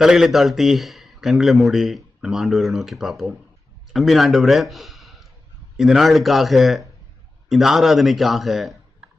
தலைகளை தாழ்த்தி கண்களை மூடி நம்ம ஆண்டவரை நோக்கி பார்ப்போம். அன்பின் ஆண்டவரே இந்த நாளுக்காக இந்த ஆராதனைக்காக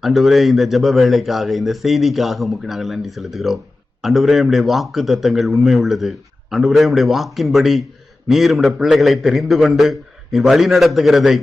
ஆண்டவரே இந்த ஜப வேலைக்காக இந்த செய்திக்காக உமக்கு நாங்கள் நன்றி செலுத்துகிறோம். ஆண்டவரே நம்முடைய வாக்கு தத்தங்கள் உண்மை உள்ளது. ஆண்டவரே நம்முடைய வாக்கின்படி நீர் நம்முடைய பிள்ளைகளை தெரிந்து கொண்டு நீர் வழி நடத்துகிறதை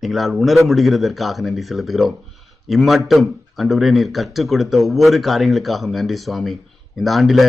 எங்களால் உணர முடிகிறதற்காக நன்றி செலுத்துகிறோம். இம்மட்டும் அன்றுவரே நீர் கற்றுக் கொடுத்த ஒவ்வொரு காரியங்களுக்காகவும் நன்றி சுவாமி. இந்த ஆண்டில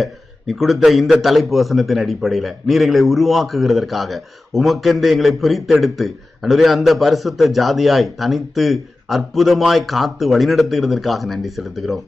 நீ கொடுத்த இந்த தலைப்பு வசனத்தின் அடிப்படையில் நீர் எங்களை உருவாக்குகிறதற்காக உமக்கென்று எங்களை பிரித்தெடுத்து ஆண்டவரே அந்த பரிசுத்த ஜாதியாய் தனித்து அற்புதமாய் காத்து வழிநடத்துகிறதற்காக நன்றி செலுத்துகிறோம்.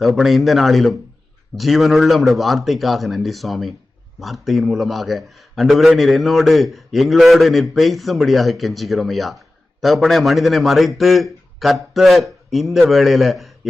தகப்பனை இந்த நாளிலும் ஜீவனுள்ள நம்முடைய வார்த்தைக்காக நன்றி சுவாமி. வார்த்தையின் மூலமாக அன்றுவரே நீர் என்னோடு எங்களோடு நீர் பேசும்படியாக கெஞ்சுகிறோம் ஐயா. தகப்பனே மனிதனை மறைத்து கத்த இந்த வேளையில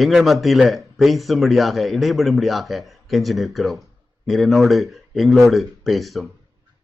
எங்கள் மத்தியில பேசும்படியாக இடைபடும்படியாக கெஞ்சி நிற்கிறோம். நீர் என்னோடு எங்களோடு பேசும்.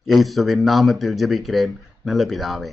இயேசுவின் நாமத்தில் ஜெபிக்கிறேன். நல்ல பிதாவே.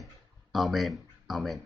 ஆமேன். ஆமேன்.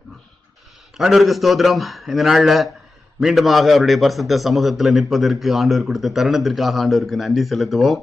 ஆண்டவருக்கு ஸ்தோத்திரம். இந்த நாள்ல மீண்டுமாக அவருடைய பரிசுத்த சமூகத்துல நிற்பதற்கு ஆண்டவர் கொடுத்த தருணத்திற்காக ஆண்டவருக்கு நன்றி செலுத்துவோம்.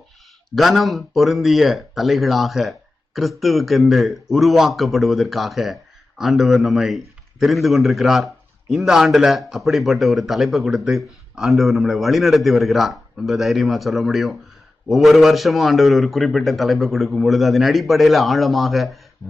கனம் பொருந்திய தலைகளாக கிறிஸ்துவுக்கென்று உருவாக்கப்படுவதற்காக ஆண்டவர் நம்மை தெரிந்து கொண்டிருக்கிறார். இந்த ஆண்டுல அப்படிப்பட்ட ஒரு தலைப்பை கொடுத்து ஆண்டவர் நம்மளை வழிநடத்தி வருகிறார். ரொம்ப தைரியமா சொல்ல முடியும். ஒவ்வொரு வருஷமும் ஆண்டவர் ஒரு குறிப்பிட்ட தலைப்பை கொடுக்கும் பொழுது அதன் அடிப்படையில் ஆழமாக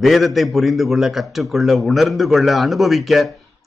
வேதத்தை புரிந்து கொள்ள கற்றுக்கொள்ள உணர்ந்து கொள்ள அனுபவிக்க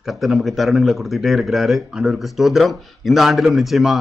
கத்தர் நமக்கு தருணங்களை கொடுத்துட்டே இருக்கிறாரு. ஆண்டவருக்கு ஸ்தோத்திரம். இந்த ஆண்டிலும் நிச்சயமா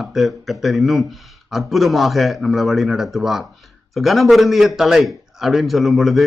கத்தர் இன்னும் அற்புதமாக நம்மளை வழி நடத்துவார். ஸோ கனபொருந்திய தலை அப்படின்னு சொல்லும் பொழுது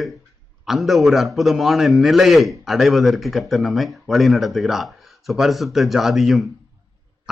அந்த ஒரு அற்புதமான நிலையை அடைவதற்கு கத்தர் நம்மை வழி நடத்துகிறார். ஸோ பரிசுத்த ஜாதியும்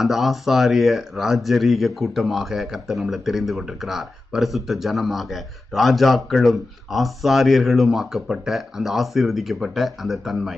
அந்த ஆசாரிய ராஜரீக கூட்டமாக கத்த நம்மளை தெரிந்து கொண்டிருக்கிறார். பரிசுத்த ஜனமாக ராஜாக்களும் ஆசாரியர்களும் ஆக்கப்பட்ட அந்த ஆசீர்வதிக்கப்பட்ட அந்த தன்மை.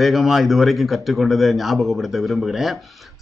வேகமாக இதுவரைக்கும் கற்றுக்கொண்டதை ஞாபகப்படுத்த விரும்புகிறேன்.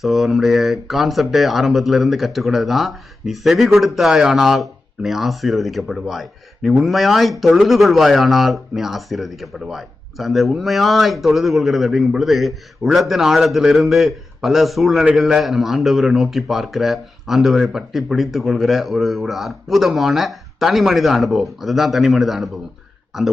ஸோ நம்முடைய கான்செப்டே ஆரம்பத்திலிருந்து கற்றுக்கொண்டது தான் நீ செவி கொடுத்தாய் ஆனால் நீ ஆசீர்வதிக்கப்படுவாய். நீ உண்மையாய் தொழுது கொள்வாயானால் நீ ஆசீர்வதிக்கப்படுவாய். அந்த உண்மையாய் தொழுது கொள்கிறது அப்படிங்கும் பொழுது உள்ளத்தின் ஆழத்திலிருந்து பல சூழ்நிலைகளில் நம்ம ஆண்டவரை நோக்கி பார்க்கிற ஆண்டவரை பட்டி பிடித்து கொள்கிற ஒரு ஒரு அற்புதமான தனி மனித அனுபவம். அதுதான் தனி மனித அனுபவம். அந்த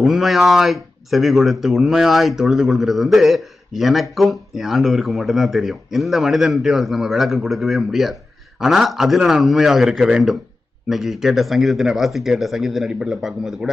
உண்மையாய் செவி கொடுத்து உண்மையாய் தொழுது கொள்கிறது வந்து எனக்கும் என் ஆண்டவருக்கு மட்டும்தான் தெரியும். எந்த மனிதன்ட்டையும் அதுக்கு நம்ம விளக்கம் கொடுக்கவே முடியாது. ஆனால் அதில் நான் உண்மையாக இருக்க வேண்டும். இன்னைக்கு கேட்ட சங்கீதத்தினை வாசி கேட்ட சங்கீதத்தின் அடிப்படையில் பார்க்கும்போது கூட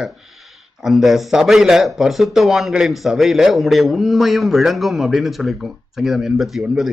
அந்த சபையில பரிசுத்தவான்களின் சபையில உங்களுடைய உண்மையும் விளங்கும் அப்படின்னு சொல்லியிருக்கோம். சங்கீதம் எண்பத்தி ஒன்பது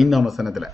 ஐந்தாம் வசனத்துல.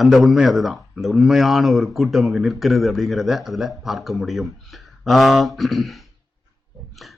அந்த உண்மை அதுதான். அந்த உண்மையான ஒரு கூட்டம் அங்கு நிற்கிறது அப்படிங்கிறத அதுல பார்க்க முடியும்.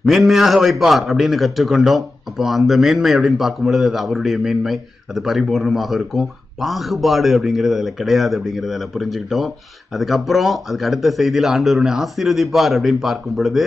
மேன்மையாக வைப்பார் அப்படின்னு கற்றுக்கொண்டோம். அப்போ அந்த மேன்மை அப்படின்னு பார்க்கும் பொழுது அது அவருடைய மேன்மை. அது பரிபூர்ணமாக இருக்கும். பாகுபாடு அப்படிங்கிறது அதில் கிடையாது அப்படிங்கிறத அதில் புரிஞ்சுக்கிட்டோம். அதுக்கப்புறம் அதுக்கு அடுத்த செய்தியில் ஆண்டவருனை ஆசீர்வதிப்பார் அப்படின்னு பார்க்கும் பொழுது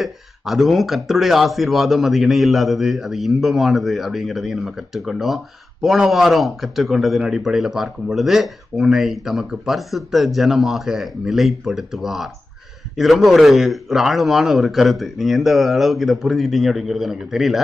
அதுவும் கத்தருடைய ஆசீர்வாதம் அது இணையில்லாதது அது இன்பமானது அப்படிங்கிறதையும் நம்ம கற்றுக்கொண்டோம். போன வாரம் கற்றுக்கொண்டதின் அடிப்படையில் பார்க்கும் பொழுது உன்னை தமக்கு பரிசுத்த ஜனமாக நிலைப்படுத்துவார். இது ரொம்ப ஒரு ஒரு ஆழமான ஒரு கருத்து. நீங்கள் எந்த அளவுக்கு இதை புரிஞ்சுக்கிட்டீங்க அப்படிங்கிறது எனக்கு தெரியல.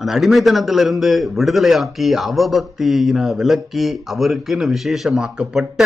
அந்த அடிமைத்தனத்திலிருந்து விடுதலையாக்கி அவபக்தியின விலக்கி அவருக்குன்னு விசேஷமாக்கப்பட்ட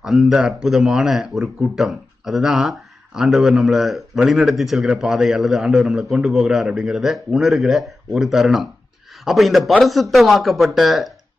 அந்த அற்புதமான ஒரு கூட்டம். அதுதான் ஆண்டவர் நம்மளை வழிநடத்தி செல்கிற பாதை அல்லது ஆண்டவர் நம்மளை கொண்டு போகிறார் அப்படிங்கிறத உணர்கிற ஒரு தருணம். அப்ப இந்த பரிசுத்தமாக்கப்பட்ட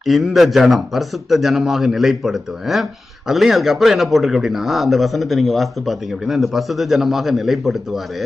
இந்த ஜனம் பரிசுத்த ஜனமாக நிலைப்படுத்துவேன். அதுலயும் அதுக்கப்புறம் என்ன போட்டிருக்கு அப்படின்னா அந்த வசனத்தை நீங்க வாசித்து பார்த்தீங்க அப்படின்னா இந்த பரிசுத்த ஜனமாக நிலைப்படுத்துவாரு.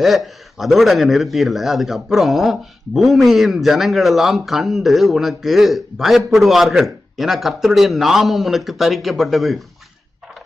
அதோட அங்க நிறுத்திடல. அதுக்கப்புறம் பூமியின் ஜனங்கள் எல்லாம் கண்டு உனக்கு பயப்படுவார்கள். ஏன்னா கர்த்தருடைய நாமம் உனக்கு தரிக்கப்பட்டது.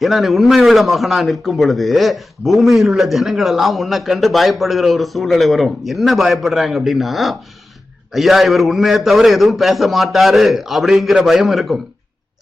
ஏன்னா நீ உண்மையுள்ள மகனா நிற்கும் பொழுது பூமியில் உள்ள ஜனங்கள் எல்லாம் உன்னை கண்டு பயப்படுகிற ஒரு சூழ்நிலை வரும். என்ன பயப்படுறாங்க அப்படின்னா ஐயா இவர் உண்மையை தவிர எதுவும் பேச மாட்டாரு அப்படிங்கிற பயம் இருக்கும்.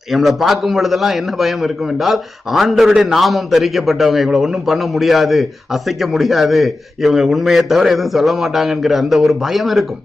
இவங்களை பார்க்கும் பொழுதெல்லாம் என்ன பயம் இருக்கும் என்றால் ஆண்டவருடைய நாமம் தரிக்கப்பட்டவங்க இவங்களை ஒன்றும் பண்ண முடியாது அசைக்க முடியாது இவங்க உண்மையை தவிர எதுவும் சொல்ல மாட்டாங்கங்கிற அந்த ஒரு பயம் இருக்கும்.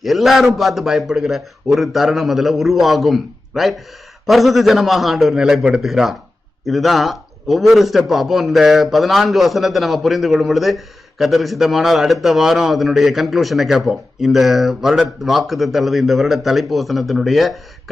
எல்லாரும் பார்த்து பயப்படுகிற ஒரு தருணம் அதில் உருவாகும். ரைட் பரிசுத்த ஜனமாக ஆண்டவர் நிலைப்படுத்துகிறார். இதுதான் ஒவ்வொரு ஸ்டெப் அப்போ இந்த பதினான்கு வசனத்தை நம்ம புரிந்து கொள்ளும் பொழுது கத்தருக்கு சித்தமானால் அடுத்த வாரம் அதனுடைய கன்க்ளூஷனை கேட்போம். இந்த வருட வாக்குத்தத்தை அல்லது இந்த வருட தலைப்பு வசனத்தினுடைய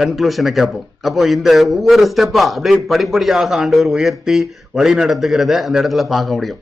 கன்க்ளூஷனை கேட்போம். அப்போ இந்த ஒவ்வொரு ஸ்டெப்பா அப்படியே படிப்படியாக ஆண்டவர் உயர்த்தி வழி நடத்துகிறத அந்த இடத்துல பார்க்க முடியும்.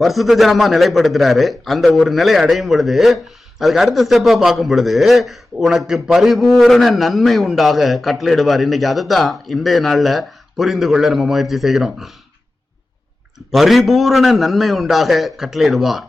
பரிசுத்த ஜனமா நிலைப்படுத்துறாரு. அந்த ஒரு நிலை அடையும் பொழுது அதுக்கு அடுத்த ஸ்டெப்பா பார்க்கும் பொழுது உனக்கு பரிபூரண நன்மை உண்டாக கட்டளையிடுவார். இன்னைக்கு அதுதான் இன்றைய நாள்ல புரிந்து கொள்ள நம்ம முயற்சி செய்கிறோம். பரிபூரண நன்மை உண்டாக கட்டளையிடுவார்.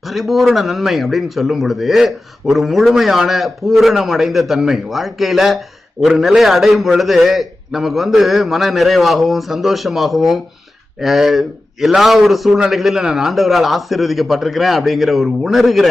பரிபூரண நன்மை அப்படின்னு சொல்லும் பொழுது ஒரு முழுமையான பூரணம் அடைந்த தன்மை. வாழ்க்கையில ஒரு நிலையை அடையும் பொழுது நமக்கு வந்து மன நிறைவாகவும் சந்தோஷமாகவும் எல்லா ஒரு சூழ்நிலைகளிலும் நான் ஆண்டவரால் ஆசீர்வதிக்கப்பட்டிருக்கிறேன் அப்படிங்கிற ஒரு உணர்கிற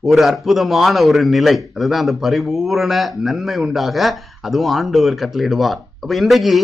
ஒரு அற்புதமான ஒரு நிலை. அதுதான் அந்த பரிபூரண நன்மை உண்டாக அதுவும் ஆண்டவர் கட்டளையிடுவார். அப்ப இன்றைக்கு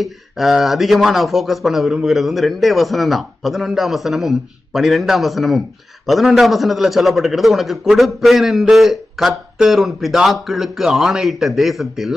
அதிகமாக அதிகமா நான் ஃபோக்கஸ் பண்ண விரும்புகிறது வந்து ரெண்டே வசனம் தான் பதினொன்றாம் வசனமும் பனிரெண்டாம் வசனமும். பதினொன்றாம் வசனத்துல சொல்லப்பட்டிருக்கிறது உனக்கு கொடுப்பேன் என்று கத்தர் உன் பிதாக்களுக்கு ஆணையிட்ட தேசத்தில்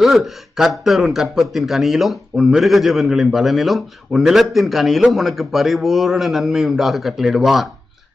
கத்தர் உன் கற்பத்தின் கனியிலும் உன் மிருக ஜீவன்களின் பலனிலும் உன் நிலத்தின் கனியிலும் உனக்கு பரிபூரண நன்மை உண்டாக கட்டளையிடுவார்.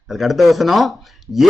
அதுக்கு அடுத்த வசனம்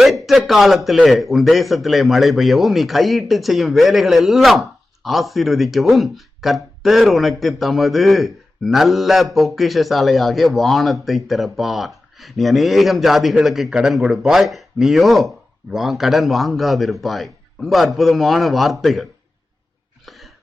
ஏற்ற காலத்திலே உன் தேசத்திலே மழை பெய்யவும் நீ கையிட்டு செய்யும் வேலைகள் எல்லாம் ஆசீர்வதிக்கவும். கர்த்தர் உனக்கு தமது நல்ல பொக்கிஷசாலையாகிய வானத்தை திறப்பார். நீ அநேகம் ஜாதிகளுக்கு கடன் கொடுப்பாய். நீயோ வா- கடன் வாங்காதிருப்பாய். ரொம்ப அற்புதமான வார்த்தைகள்.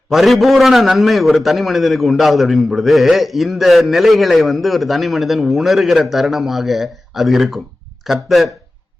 பரிபூரண நன்மை ஒரு தனி மனிதனுக்கு உண்டாகுது அப்படின் பொழுது இந்த நிலைகளை வந்து ஒரு தனி மனிதன் உணர்கிற தருணமாக அது இருக்கும். கத்த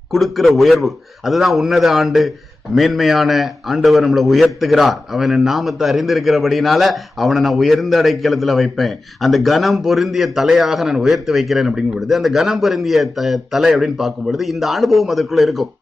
கொடுக்கிற உயர்வு. அதுதான் உன்னத ஆண்டு. மேன்மையான ஆண்டவர் நம்மளை உயர்த்துகிறார். அவன் என் நாமத்தை அறிந்திருக்கிறபடினால அவனை நான் உயர்ந்த அடைக்கலத்துல வைப்பேன். அந்த கனம் பொருந்திய தலையாக நான் உயர்த்தி வைக்கிறேன் அப்படிங்கும் பொழுது அந்த கனம் பொருந்திய த- தலை அப்படின்னு பார்க்கும் பொழுது இந்த அனுபவம் அதுக்குள்ள இருக்கும்.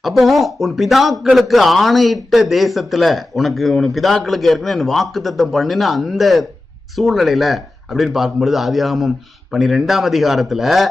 அப்போ உன் பிதாக்களுக்கு ஆணையிட்ட தேசத்துல உனக்கு உன் பிதாக்களுக்கு ஏற்கனவே வாக்குத்தத்தம் பண்ணின அந்த சூழ்நிலையில அப்படின்னு பார்க்கும்பொழுது ஆதியாகமம் பன்னிரெண்டாம் அதிகாரத்துல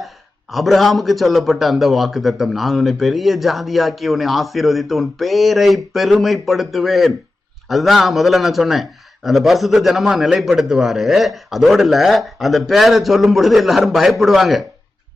அப்ரஹாமுக்கு சொல்லப்பட்ட அந்த வாக்குத்தத்தம் நான் உன்னை பெரிய ஜாதியாக்கி உன்னை ஆசீர்வதித்து உன் பேரை பெருமைப்படுத்துவேன். அதுதான் முதல்ல நான் சொன்னேன். அந்த பரிசுத்த ஜனமா நிலைப்படுத்துவாரு. அதோடு இல்ல அந்த பேரை சொல்லும் பொழுது எல்லாரும் பயப்படுவாங்க.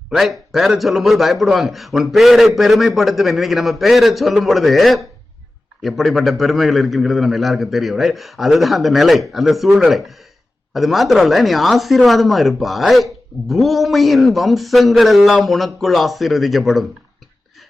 ரைட் பேரை சொல்லும்போது பயப்படுவாங்க. உன் பேரை பெருமைப்படுத்துவேன். இன்னைக்கு நம்ம பேரை சொல்லும் பொழுது எப்படிப்பட்ட பெருமைகள் இருக்குங்கிறது நம்ம எல்லாருக்கும் தெரியும். ரைட் அதுதான் அந்த நிலை அந்த சூழ்நிலை. அது மாத்திரம் இல்ல நீ ஆசீர்வாதமா இருப்பாய். பூமியின் வம்சங்கள் எல்லாம் உனக்குள் ஆசீர்வதிக்கப்படும்.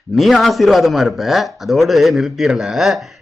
நீ ஆசீர்வாதமா இருப்ப அதோடு நிறுத்திடல.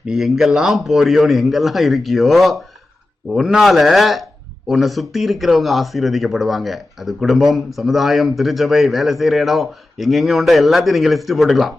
நீ எங்கெல்லாம் போறியோ நீ எங்கெல்லாம் இருக்கியோ உன்னால உன்னை சுத்தி இருக்கிறவங்க ஆசீர்வதிக்கப்படுவாங்க. அது குடும்பம் சமுதாயம் திருச்சபை வேலை செய்யற இடம் எங்கெங்க உண்டோ எல்லாத்தையும் நீங்க லிஸ்ட் போட்டுக்கலாம்.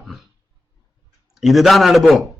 இதுதான் அனுபவம்.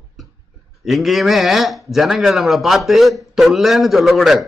எங்கேயுமே ஜனங்கள் நம்மளை பார்த்து தொல்லைன்னு சொல்லக்கூடாது.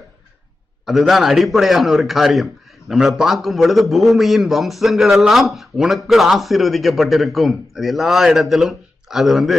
அதுதான் அடிப்படையான ஒரு காரியம். நம்மளை பார்க்கும் பொழுது பூமியின் வம்சங்கள் எல்லாம் உனக்குள் ஆசீர்வதிக்கப்பட்டிருக்கும். அது எல்லா இடத்திலும் அது வந்து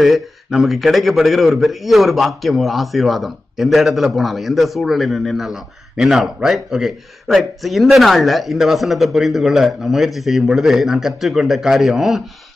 நமக்கு கிடைக்கப்படுகிற ஒரு பெரிய ஒரு பாக்கியம் ஒரு ஆசீர்வாதம். எந்த இடத்துல போனாலும் எந்த சூழலில் நின்னாலும் நின்னாலும் ரைட் ஓகே ரைட் இந்த நாள்ல இந்த வசனத்தை புரிந்து கொள்ள நான் முயற்சி செய்யும் பொழுது நான் கற்றுக்கொண்ட காரியம்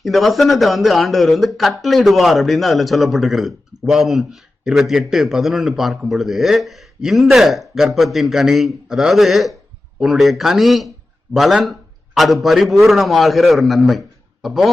இந்த வசனத்தை வந்து ஆண்டவர் வந்து கட்டளையிடுவார் அப்படின்னு தான் அதுல சொல்லப்பட்டிருக்கிறது. உபாவம் இருபத்தி எட்டு பதினொன்னு பார்க்கும் பொழுது இந்த கர்ப்பத்தின் கனி அதாவது உன்னுடைய கனி பலன் அது பரிபூரணமாகிற ஒரு நன்மை. அப்போ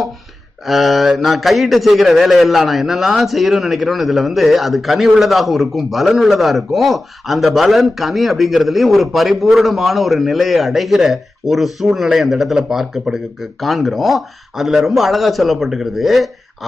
நான் கையிட்டு செய்கிற வேலையெல்லாம் நான் என்னெல்லாம் செய்யணும்னு நினைக்கிறோம் இதுல வந்து அது கனி உள்ளதாக இருக்கும் பலன் உள்ளதா இருக்கும். அந்த பலன் கனி அப்படிங்கிறதுலயும் ஒரு பரிபூரணமான ஒரு நிலையை அடைகிற ஒரு சூழ்நிலை அந்த இடத்துல பார்க்கப்படுக காண்கிறோம். அதுல ரொம்ப அழகா சொல்லப்பட்டுக்கிறது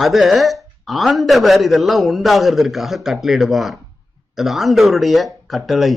அத ஆண்டவர் இதெல்லாம் உண்டாகிறதற்காக கட்டளையிடுவார். அது ஆண்டவருடைய கட்டளை.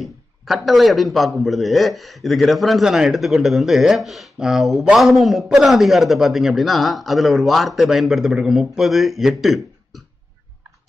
கட்டளை அப்படின்னு பார்க்கும் பொழுது இதுக்கு ரெஃபரன்ஸாக நான் எடுத்துக்கொண்டது வந்து உபாகமும் முப்பதாம் அதிகாரத்தை பார்த்தீங்க அப்படின்னா அதில் ஒரு வார்த்தை பயன்படுத்தப்பட்டிருக்கு. முப்பது எட்டு.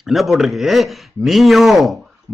என்ன போட்டிருக்கு? நீயோ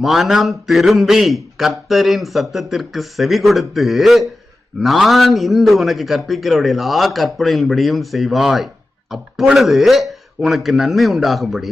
மனம் திரும்பி கர்த்தரின் சத்தத்திற்கு செவி கொடுத்து நான் இன்று உனக்கு கற்பிக்கிறவருடைய எல்லா கற்பனையின்படியும் செய்வாய். அப்பொழுது உனக்கு நன்மை உண்டாகும்படி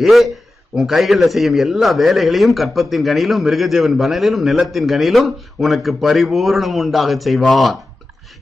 உன் கைகளில் செய்யும் எல்லா வேலைகளையும் கற்பத்தின் கனியிலும் மிருகஜீவன் பனலிலும் நிலத்தின் கனியிலும் உனக்கு பரிபூரணம் உண்டாக செய்வார்.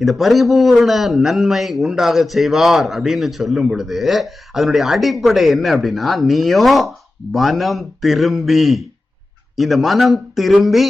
இந்த பரிபூரண நன்மை உண்டாக செய்வார் அப்படின்னு சொல்லும் பொழுது அதனுடைய அடிப்படை என்ன அப்படின்னா நீயோ மனம் திரும்பி. இந்த மனம் திரும்பி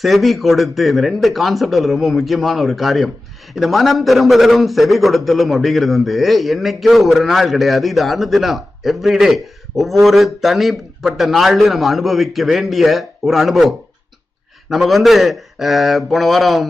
செவி கொடுத்து இந்த ரெண்டு கான்செப்ட் ரொம்ப முக்கியமான ஒரு காரியம். இந்த மனம் திரும்புதலும் செவி கொடுத்தலும் அப்படிங்கிறது வந்து என்னைக்கோ ஒரு நாள் கிடையாது. இது அனுதினம் எவ்ரிடே ஒவ்வொரு தனிப்பட்ட நாள்லயும் நம்ம அனுபவிக்க வேண்டிய ஒரு அனுபவம். நமக்கு வந்து போன வாரம்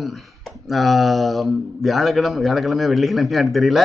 வியாழக்கிழமை வியாழக்கிழமை வெள்ளிக்கிழமையான்னு தெரியல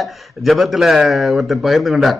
ஜபத்தில் ஒருத்தர் பகிர்ந்து கொண்டார்.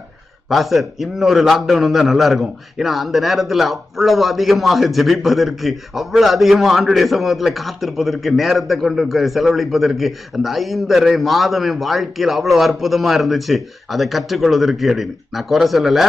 பாஸ்டர் இன்னொரு லாக்டவுன் வந்தால் நல்லா இருக்கும். ஏன்னா அந்த நேரத்தில் அவ்வளவு அதிகமாக ஜெபிப்பதற்கு அவ்வளோ அதிகமாக ஆண்டுடைய சமூகத்தில் காத்திருப்பதற்கு நேரத்தை கொண்டு செலவழிப்பதற்கு அந்த ஐந்தரை மாதம் என் வாழ்க்கையில் அவ்வளோ அற்புதமாக இருந்துச்சு. அதை கற்றுக்கொள்வதற்கு அப்படின்னு. நான் குறை சொல்லலை.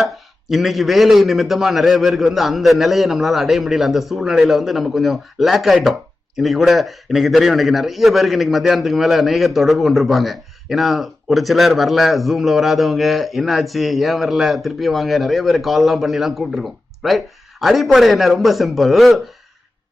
இன்னைக்கு வேலை நிமித்தமா நிறைய பேருக்கு வந்து அந்த நிலையை நம்மளால அடைய முடியல. அந்த சூழ்நிலையில வந்து நம்ம கொஞ்சம் லேக் ஆயிட்டோம். இன்னைக்கு கூட இன்னைக்கு தெரியும் இன்னைக்கு நிறைய பேருக்கு இன்னைக்கு மத்தியானத்துக்கு மேல அநேக தொடர்பு கொண்டிருப்பாங்க. ஏன்னா ஒரு சிலர் வரல ஜூம்ல வராதவங்க என்னாச்சு ஏன் வரல திருப்பி வாங்க நிறைய பேர் கால்லாம் பண்ணிலாம் கூப்பிட்டுருக்கோம். ரைட் அடிப்படை என்ன? ரொம்ப சிம்பிள்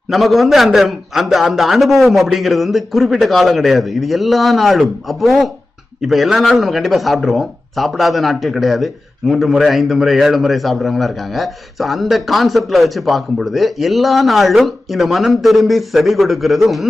நமக்கு வந்து அந்த அந்த அந்த அனுபவம் அப்படிங்கிறது வந்து குறிப்பிட்ட காலம் கிடையாது. இது எல்லா நாளும். அப்போ இப்போ எல்லா நாளும் நம்ம கண்டிப்பாக சாப்பிட்ருவோம் சாப்பிடாத நாட்கள் கிடையாது. மூன்று முறை ஐந்து முறை ஏழு முறை சாப்பிட்றவங்களா இருக்காங்க. ஸோ அந்த கான்செப்டில் வச்சு பார்க்கும் பொழுது எல்லா நாளும் இந்த மனம் திரும்பி செவி கொடுக்கிறதும்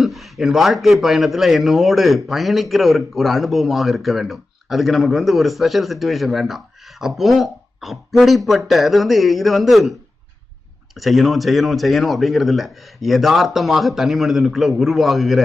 என் வாழ்க்கை பயணத்தில் என்னோடு பயணிக்கிற ஒரு ஒரு அனுபவமாக இருக்க வேண்டும். அதுக்கு நமக்கு வந்து ஒரு ஸ்பெஷல் சுச்சுவேஷன் வேண்டாம். அப்போ அப்படிப்பட்ட அது வந்து இது வந்து செய்யணும் செய்யணும் செய்யணும் அப்படிங்கிறது இல்லை. யதார்த்தமாக தனி மனிதனுக்குள்ள உருவாகுகிற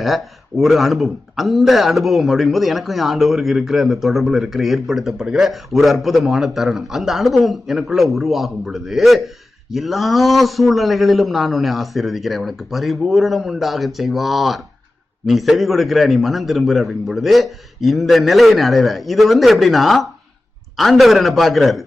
ஒரு அனுபவம். அந்த அனுபவம் அப்படிங்கும்போது எனக்கும் என் ஆண்டவருக்கு இருக்கிற அந்த தொடர்பில் இருக்கிற ஏற்படுத்தப்படுகிற ஒரு அற்புதமான தருணம். அந்த அனுபவம் எனக்குள்ள உருவாகும் பொழுது எல்லா சூழ்நிலைகளிலும் நான் உன்னை ஆசீர்வதிக்கிறேன். உனக்கு பரிபூரணம் உண்டாக செய்வார். நீ செவி கொடுக்கிற நீ மனம் திரும்புற அப்படிங்கும் பொழுது இந்த நிலையை நீ அடைவ இது வந்து எப்படின்னா ஆண்டவர் என்ன பார்க்கிறாரு.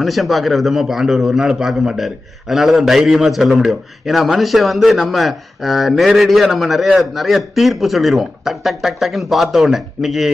மனுஷன் பார்க்குற விதமாக பாண்டவர் ஒரு நாள் பார்க்க மாட்டார். அதனால தான் தைரியமாக சொல்ல முடியும். ஏன்னா மனுஷன் வந்து நம்ம நேரடியாக நம்ம நிறைய நிறைய தீர்ப்பு சொல்லிடுவோம் டக் டக் டக் டக்குன்னு பார்த்த உடனே. இன்னைக்கு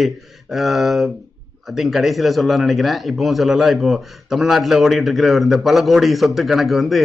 ஐ திங்க் கடைசியில் சொல்லலாம்னு நினைக்கிறேன். இப்பவும் சொல்லலாம். இப்போ தமிழ்நாட்டில் ஓடிக்கிட்டு இருக்கிற இந்த பல கோடி சொத்து கணக்கு வந்து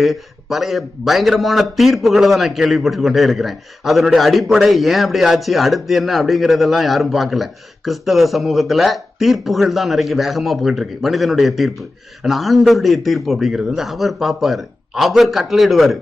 பழைய பயங்கரமான தீர்ப்புகளை தான் நான் கேள்விப்பட்டு கொண்டே இருக்கிறேன். அதனுடைய அடிப்படை ஏன் அப்படி ஆச்சு அடுத்து என்ன அப்படிங்கிறதெல்லாம் யாரும் பார்க்கல. கிறிஸ்தவ சமூகத்தில் தீர்ப்புகள் தான் நிறைய வேகமாக போயிட்டு இருக்கு மனிதனுடைய தீர்ப்பு. ஆனால் ஆண்டவருடைய தீர்ப்பு அப்படிங்கிறது வந்து அவர் பார்ப்பாரு. அவர் கட்டளையிடுவார்.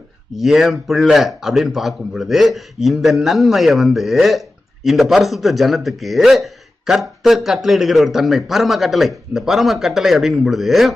ஏன் பிள்ளை? அப்படின்னு பார்க்கும் பொழுது இந்த நன்மையை வந்து இந்த பரிசுத்த ஜனத்துக்கு கர்த்தர் எடுக்கிற ஒரு தன்மை பரம கட்டளை. இந்த பரம கட்டளை அப்படிங்கும் பொழுது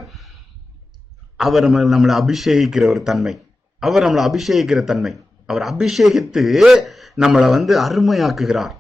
அவர் நம்ம நம்மளை அபிஷேகிக்கிற ஒரு தன்மை. அவர் நம்மளை அபிஷேகிக்கிற தன்மை. அவர் அபிஷேகித்து நம்மளை வந்து அருமையாக்குகிறார்.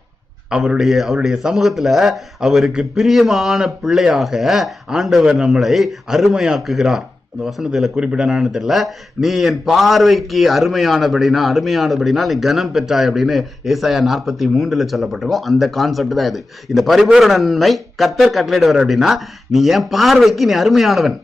அவருடைய அவருடைய சமூகத்துல அவருக்கு பிரியமான பிள்ளையாக ஆண்டவர் நம்மளை அருமையாக்குகிறார். அந்த வசனத்தில் குறிப்பிடனான்னு தெரியல. நீ என் பார்வைக்கு அருமையானபடினா அருமையானபடினா நீ கனம் பெற்றாய் அப்படின்னு ஏசாயா நாற்பத்தி மூன்றில் சொல்லப்பட்டிருக்கும். அந்த கான்செப்ட் தான் இது. இந்த பரிபூர்ண நன்மை கத்தர் கட்டளையிடுவார் அப்படின்னா நீ என் பார்வைக்கு நீ அருமையானவன்.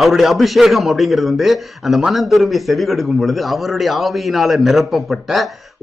அவருடைய அபிஷேகம் அப்படிங்கிறது வந்து அந்த மனம் திரும்பி செவி கொடுக்கும் பொழுது அவருடைய ஆவியினால நிரப்பப்பட்ட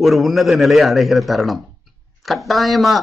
ஒரு உன்னத நிலையை அடைகிற தருணம். கட்டாயமா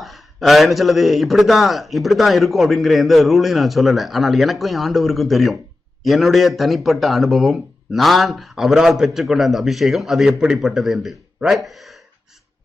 என்ன சொல்லுது இப்படித்தான் இப்படித்தான் இருக்கும் அப்படிங்கிற எந்த ரூலையும் நான் சொல்லலை. ஆனால் எனக்கும் என் ஆண்டவருக்கும் தெரியும். என்னுடைய தனிப்பட்ட அனுபவம் நான் அவரால் பெற்றுக்கொண்ட அந்த அபிஷேகம் அது எப்படிப்பட்டது என்று. ரைட்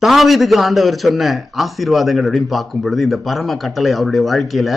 தாவிதுக்கு ஆண்டவர் சொன்ன ஆசீர்வாதங்கள் அப்படின்னு பார்க்கும் பொழுது இந்த பரம கட்டளை அவருடைய வாழ்க்கையில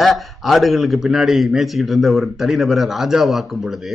ஆடுகளுக்கு பின்னாடி மேய்ச்சிக்கிட்டு இருந்த ஒரு தனிநபரை ராஜாவாக்கும் பொழுது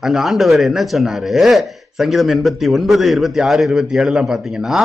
அங்க ஆண்டவர் என்ன சொன்னாரு? சங்கீதம் எண்பத்தி ஒன்பது இருபத்தி ஆறு இருபத்தி ஏழுலாம் பார்த்தீங்கன்னா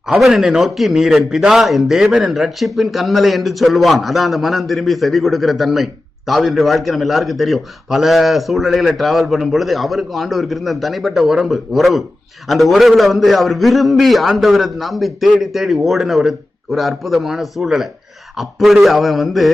அவன் என்னை நோக்கி நீர் என் பிதா என் தேவன் என் ரட்சிப்பின் கண்மலை என்று சொல்லுவான். அதான் அந்த மனம் திரும்பி செவி கொடுக்கிற தன்மை. தாவினுடைய வாழ்க்கை நம்ம எல்லாருக்கும் தெரியும். பல சூழ்நிலைகளை டிராவல் பண்ணும் பொழுது அவருக்கும் ஆண்டவருக்கு இருந்த அந்த தனிப்பட்ட உறவு உறவு. அந்த உறவுல வந்து அவர் விரும்பி ஆண்டவரை நம்பி தேடி தேடி ஓடின ஒரு ஒரு அற்புதமான சூழ்நிலை. அப்படி அவன் வந்து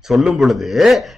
சொல்லும் பொழுது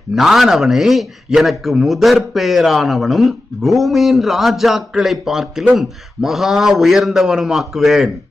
நான் அவனை எனக்கு முதற் பெயரானவனும் பூமியின் ராஜாக்களை பார்க்கிலும் மகா உயர்ந்தவனுமாக்குவேன்.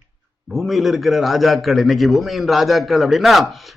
பூமியில் இருக்கிற ராஜாக்கள் இன்னைக்கு பூமியின் ராஜாக்கள் அப்படின்னா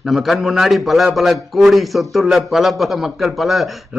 நம்ம கண் முன்னாடி பல பல கோடி சொத்துள்ள பல பல மக்கள் பல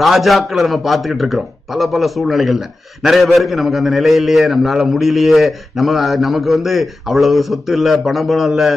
ராஜாக்களை நம்ம பார்த்துக்கிட்டு இருக்கிறோம். பல பல சூழ்நிலைகளில். நிறைய பேருக்கு நமக்கு அந்த நிலையிலேயே நம்மளால முடியலையே. நம்ம நமக்கு வந்து அவ்வளவு சொத்து இல்லை பணம் பணம் இல்லை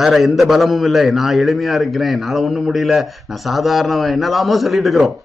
வேற எந்த பலமும் இல்லை. நான் எளிமையா இருக்கிறேன் என்னால் ஒன்றும் முடியல நான் சாதாரண என்னெல்லாமோ சொல்லிட்டு இருக்கிறோம்.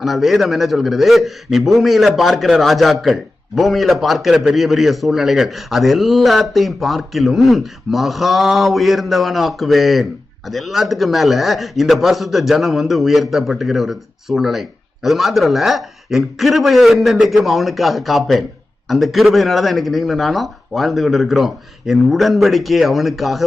ஆனால் வேதம் என்ன சொல்கிறது? நீ பூமியில பார்க்கிற ராஜாக்கள் பூமியில பார்க்கிற பெரிய பெரிய சூழ்நிலைகள் அது எல்லாத்தையும் பார்க்கிலும் மகா உயர்ந்தவனாக்குவேன். அது எல்லாத்துக்கும் மேல இந்த பரிசுத்த ஜனம் வந்து உயர்த்தப்பட்டுகிற ஒரு சூழ்நிலை. அது மாத்திரம் இல்ல என் கிருபையை எந்தெண்டைக்கும் அவனுக்காக காப்பேன். அந்த கிருபையினாலதான் எனக்கு நீங்களும் நானும் வாழ்ந்து கொண்டிருக்கிறோம். என் உடன்படிக்கை அவனுக்காக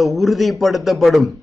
உறுதிப்படுத்தப்படும்.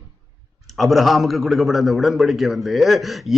அப்ரஹாமுக்கு கொடுக்கப்பட்ட அந்த உடன்படிக்கை வந்து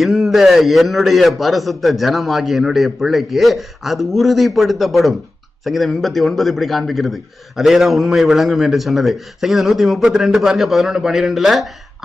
இந்த என்னுடைய பரிசுத்த ஜனமாகிய என்னுடைய பிள்ளைக்கு அது உறுதிப்படுத்தப்படும். சங்கீதம் எண்பத்தி ஒன்பது இப்படி காண்பிக்கிறது. அதே தான் உண்மை விளங்கும் என்று சொன்னது. சங்கீதம் நூத்தி முப்பத்தி ரெண்டு பாருங்க பதினொன்று பன்னிரெண்டுல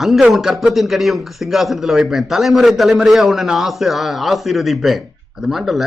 அங்க உன் கற்பத்தின் கடியும் சிங்காசனத்தில் சிங்காசனத்துல வைப்பேன். தலைமுறை தலைமுறையா உன்னை நான் ஆசி ஆசீர்வதிப்பேன். அது மட்டும் இல்ல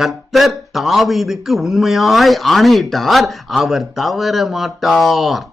கர்த்தர் தாவீதுக்கு உண்மையாய் ஆணையிட்டார் அவர் தவற மாட்டார்.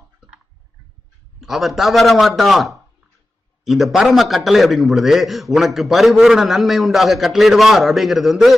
அவர் தவற மாட்டார். இந்த பரம கட்டளை அப்படிங்கும் பொழுது உனக்கு பரிபூரண நன்மை உண்டாக கட்டளையிடுவார் அப்படிங்கிறது வந்து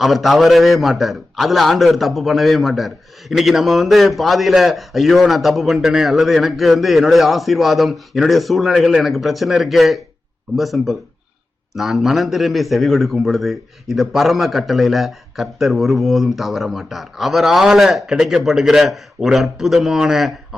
அவர் தவறவே மாட்டார். அதுல ஆண்டவர் தப்பு பண்ணவே மாட்டார். இன்னைக்கு நம்ம வந்து பாதியில ஐயோ நான் தப்பு பண்ணிட்டேனே அல்லது எனக்கு வந்து என்னுடைய ஆசீர்வாதம் என்னுடைய சூழ்நிலைகள் எனக்கு பிரச்சனை இருக்கே. ரொம்ப சிம்பிள் நான் மனம் திரும்பி செவி கொடுக்கும் பொழுது இந்த பரம கட்டளையில கர்த்தர் ஒருபோதும் தவற மாட்டார். அவரால கிடைக்கப்படுகிற ஒரு அற்புதமான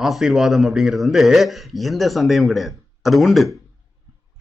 ஆசீர்வாதம் அப்படிங்கிறது வந்து எந்த சந்தேகமும் கிடையாது. அது உண்டு.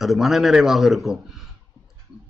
அது மனநிறைவாக இருக்கும்.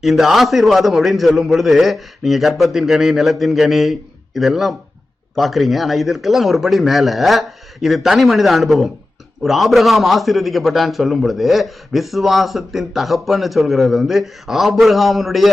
இந்த ஆசீர்வாதம் அப்படின்னு சொல்லும் பொழுது நீங்க கற்பத்தின் கனி நிலத்தின் கனி இதெல்லாம் பாக்குறீங்க ஆனா இதற்கெல்லாம் ஒரு படி மேல இது தனி மனித அனுபவம். ஒரு ஆபிரகாம் ஆசீர்வதிக்கப்பட்டான்னு சொல்லும் பொழுது விசுவாசத்தின் தகப்பன்னு சொல்கிறது வந்து ஆபிரகாமனுடைய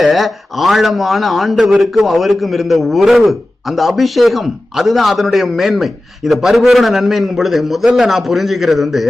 ஆழமான ஆண்டவருக்கும் அவருக்கும் இருந்த உறவு அந்த அபிஷேகம் அதுதான் அதனுடைய மேன்மை. இந்த பரிபூரண நன்மைங்கும் பொழுது முதல்ல நான் புரிஞ்சுக்கிறது வந்து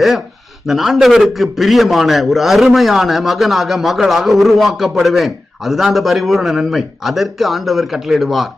இந்த ஆண்டவருக்கு பிரியமான ஒரு அருமையான மகனாக மகளாக உருவாக்கப்படுவேன். அதுதான் அந்த பரிபூரண நன்மை. அதற்கு ஆண்டவர் கட்டளையிடுவார்.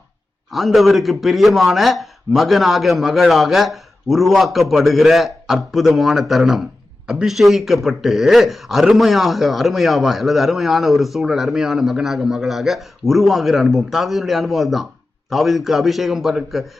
ஆண்டவருக்கு பிரியமான மகனாக மகளாக உருவாக்கப்படுகிற அற்புதமான தருணம். அபிஷேகிக்கப்பட்டு அருமையாக அருமையாவா அல்லது அருமையான ஒரு சூழல் அருமையான மகனாக மகளாக உருவாகிற அனுபவம். தாவீதுடைய அனுபவம் தான் தாவிதுக்கு அபிஷேகம்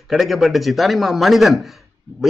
கிடைக்கப்பட்டுச்சு. தனி ம- மனிதன்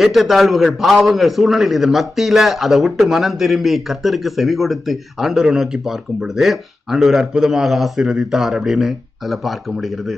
ஏற்றத்தாழ்வுகள் பாவங்கள் சூழ்நிலையில் இதன் மத்தியில அதை விட்டு மனம் திரும்பி கர்த்தருக்கு செவி கொடுத்து ஆண்டவரை நோக்கி பார்க்கும் பொழுது ஆண்டவர் அற்புதமாக ஆசீர்வதித்தார் அப்படின்னு அதுல பார்க்க முடிகிறது.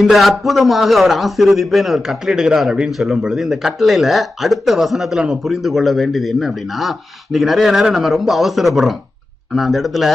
இந்த அற்புதமாக அவர் ஆசீர்வதிப்பேன் அவர் கட்டளையிடுகிறார் அப்படின்னு சொல்லும் பொழுது இந்த கட்டளையில அடுத்த வசனத்துல நம்ம புரிந்து கொள்ள வேண்டியது என்ன அப்படின்னா இன்னைக்கு நிறைய நேரம் நம்ம ரொம்ப அவசரப்படுறோம். ஆனா அந்த இடத்துல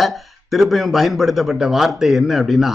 திருப்பியும் பயன்படுத்தப்பட்ட வார்த்தை என்ன அப்படின்னா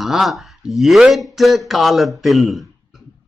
ஏற்ற காலத்தில்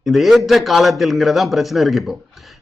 இந்த ஏற்ற காலத்தில்ங்கிறதான் பிரச்சனை இருக்கு இப்போ.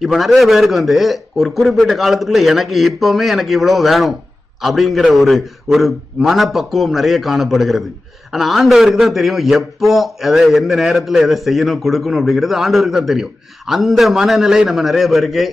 இப்போ நிறைய பேருக்கு வந்து ஒரு குறிப்பிட்ட காலத்துக்குள்ள எனக்கு இப்பவுமே எனக்கு இவ்வளவு வேணும் அப்படிங்கிற ஒரு ஒரு மனப்பக்குவம் நிறைய காணப்படுகிறது. ஆனால் ஆண்டவருக்கு தான் தெரியும் எப்போ எதை எந்த நேரத்தில் எதை செய்யணும் கொடுக்கணும் அப்படிங்கிறது ஆண்டவருக்கு தான் தெரியும். அந்த மனநிலை நம்ம நிறைய பேருக்கு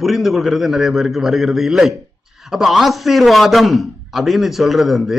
புரிந்து கொள்கிறது நிறைய பேருக்கு வருகிறது இல்லை. அப்போ ஆசீர்வாதம் அப்படின்னு சொல்றது வந்து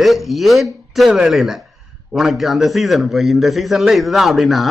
ஏற்ற வேலையில் உனக்கு அந்த சீசன் இப்போ இந்த சீசன்ல இதுதான் அப்படின்னா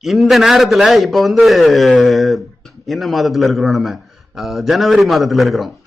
இந்த நேரத்துல இப்ப வந்து என்ன மாதத்துல இருக்கிறோம் நம்ம? ஜனவரி மாதத்துல இருக்கிறோம்.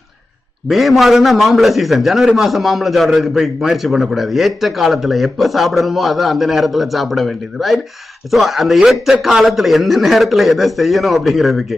மே மாதம் தான் மாம்பழ சீசன் ஜனவரி மாதம் மாம்பழம் சாப்பிட்றதுக்கு போய் முயற்சி பண்ணக்கூடாது. ஏற்ற காலத்தில் எப்போ சாப்பிடணுமோ அதான் அந்த நேரத்தில் சாப்பிட வேண்டியது ரைட் ஸோ அந்த ஏற்ற காலத்தில் எந்த நேரத்தில் எதை செய்யணும் அப்படிங்கிறதுக்கு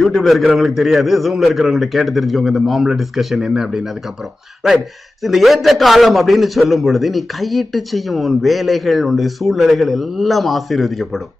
யூடியூப்ல இருக்கிறவங்களுக்கு தெரியாது ஜூம்ல இருக்கிறவங்களுக்கு கேட்டு தெரிஞ்சுக்கோங்க இந்த மாம்பழ டிஸ்கஷன் என்ன அப்படின்னு அதுக்கப்புறம் ரைட் இந்த ஏற்ற காலம் அப்படின்னு சொல்லும் பொழுது நீ கையிட்டு செய்யும் உன் வேலைகள் உன்னுடைய சூழ்நிலைகள் எல்லாம் ஆசீர்வதிக்கப்படும்.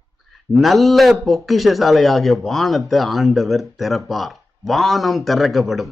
நல்ல பொக்கிஷசாலையாகிய வானத்தை ஆண்டவர் திறப்பார். வானம் திறக்கப்படும்.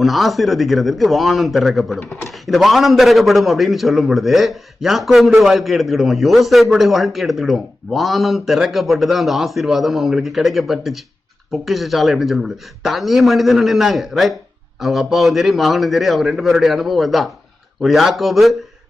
உன் ஆசீர்வதிக்கிறதுக்கு வானம் திறக்கப்படும். இந்த வானம் திறக்கப்படும் அப்படின்னு சொல்லும் பொழுது யாக்கோவுடைய வாழ்க்கை எடுத்துக்கிடுவோம் யோசைப்புடைய வாழ்க்கை எடுத்துக்கிடுவோம். வானம் திறக்கப்பட்டு தான் அந்த ஆசீர்வாதம் அவங்களுக்கு கிடைக்கப்பட்டுச்சு. பொக்கிஷசாலை அப்படின்னு சொல்லும் பொழுது. தனி மனிதன் நின்னாங்க ரைட் அவங்க அப்பாவும் சரி மகனும் சரி அவர் ரெண்டு பேருடைய அனுபவம் தான் ஒரு யாக்கோபு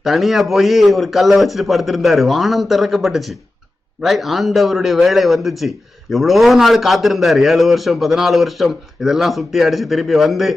தனியா போய் ஒரு கல்லை வச்சுட்டு படுத்திருந்தாரு. வானம் திறக்கப்பட்டுச்சு ரைட் ஆண்டவருடைய வேலை வந்துச்சு. எவ்வளோ நாள் காத்திருந்தார்? ஏழு வருஷம் பதினாலு வருஷம். இதெல்லாம் சுத்தி அடிச்சு திருப்பி வந்து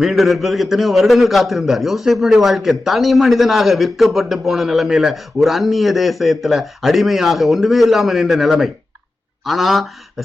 மீண்டும் நிற்பதற்கு எத்தனையோ வருடங்கள் காத்திருந்தார். யோசிப்பினுடைய வாழ்க்கை தனி மனிதனாக விற்கப்பட்டு போன நிலைமையில ஒரு அந்நிய தேசத்துல அடிமையாக ஒன்றுமே இல்லாமல் நின்ற நிலைமை. ஆனா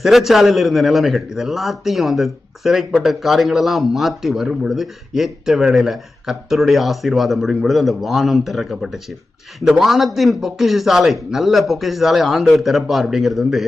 சிறைச்சாலையில் இருந்த நிலைமைகள் இது எல்லாத்தையும் அந்த சிறைப்பட்ட காரியங்களெல்லாம் மாற்றி வரும் பொழுது ஏற்ற வேளையில கத்தருடைய ஆசீர்வாதம் முடியும் பொழுது அந்த வானம் திறக்கப்பட்டுச்சு. இந்த வானத்தின் பொக்கிஷ சாலை நல்ல பொக்கிஷ சாலை ஆண்டவர் திறப்பார் அப்படிங்கிறது வந்து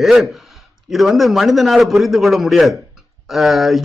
இது வந்து மனிதனால புரிந்து கொள்ள முடியாது.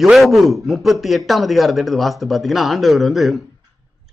யோபு முப்பத்தி எட்டாம் அதிகாரத்தை எடுத்து வாசித்து பார்த்தீங்கன்னா ஆண்டவர் வந்து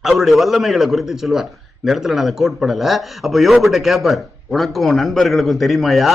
அவருடைய வல்லமைகளை குறித்து சொல்லுவார். இந்த இடத்துல நான் அதை கோட் பண்ணலை. அப்போ யோபிட்ட கேட்பார் உனக்கும் நண்பர்களுக்கும் தெரியுமாயா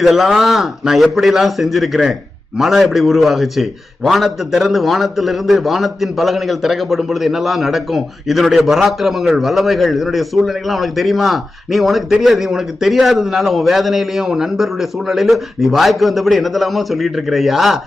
இதெல்லாம் நான் எப்படிலாம் செஞ்சிருக்கிறேன்? மழை எப்படி உருவாகுச்சு? வானத்தை திறந்து வானத்திலிருந்து வானத்தின் பலகணிகள் திறக்கப்படும் பொழுது என்னெல்லாம் நடக்கும்? இதனுடைய பராக்கிரமங்கள் வல்லமைகள் இதனுடைய சூழ்நிலைகள்லாம் உனக்கு தெரியுமா? நீ உனக்கு தெரியாது. நீ உனக்கு தெரியாததுனால உன் வேதனையிலையும் உன் நண்பர்களுடைய சூழ்நிலையிலும் நீ வாய்க்கு வந்தபடி என்னதெல்லாமோ சொல்லிட்டு இருக்கிறையா?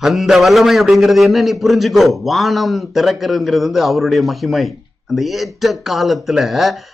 அந்த வல்லமை அப்படிங்கிறது என்ன? நீ புரிஞ்சுக்கோ. வானம் திறக்கிறதுங்கிறது வந்து அவருடைய மகிமை. அந்த ஏற்ற காலத்துல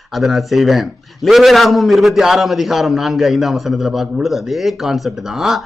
அதை நான் செய்வேன். லேவியராகமும் இருபத்தி ஆறாம் அதிகாரம் நான்கு ஐந்தாம் வசனத்துல பார்க்கும் பொழுது அதே கான்செப்ட் தான்.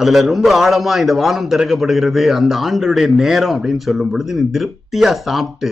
அதுல ரொம்ப ஆழமா இந்த வானம் திறக்கப்படுகிறது அந்த ஆண்டருடைய நேரம் அப்படின்னு சொல்லும் பொழுது நீ திருப்தியா சாப்பிட்டு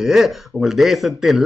உங்கள் தேசத்தில்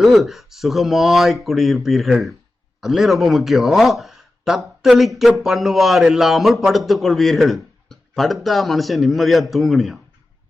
சுகமாய் குடியிருப்பீர்கள். அதுலயும் ரொம்ப முக்கியம் தத்தளிக்க பண்ணுவார் இல்லாமல் படுத்துக்கொள்வீர்கள் படுத்தா மனுஷன் நிம்மதியா தூங்குனியாம்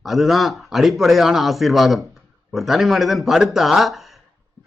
அதுதான் அடிப்படையான ஆசீர்வாதம். ஒரு தனி மனிதன் படுத்தா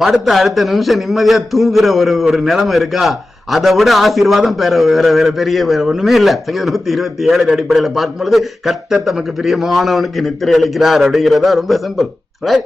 படுத்த அடுத்த நிமிஷம் நிம்மதியா தூங்குற ஒரு ஒரு நிலைமை இருக்கா? அதை விட ஆசீர்வாதம் பெற வேற வேற பெரிய வேற ஒண்ணுமே இல்ல. சங்கீதம் நூத்தி இருபத்தி ஏழு அடிப்படையில பார்க்கும் பொழுது கர்த்தர் தமக்கு பிரியமானவனுக்கு நித்திரை அளிக்கிறார் அப்படிங்கிறதா ரொம்ப சிம்பிள் ரைட்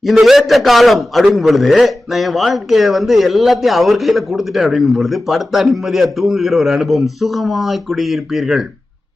இந்த ஏற்ற காலம் அப்படிங்கும் பொழுது நான் என் வாழ்க்கையை வந்து எல்லாத்தையும் அவர் கையில கொடுத்துட்டேன் அப்படிங்கும் பொழுது படுத்தா நிம்மதியா தூங்குகிற ஒரு அனுபவம் சுகமாய் குடியிருப்பீர்கள்.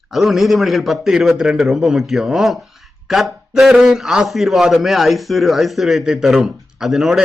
அதுவும் நீதிமொழிகள் பத்து இருபத்தி ரெண்டு ரொம்ப முக்கியம். கர்த்தரின் ஆசீர்வாதமே ஐஸ்வர்ய ஐஸ்வர்யத்தை தரும். அதனோட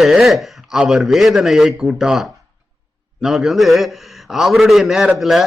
அவர் வேதனையை கூட்டார். நமக்கு வந்து அவருடைய நேரத்தில்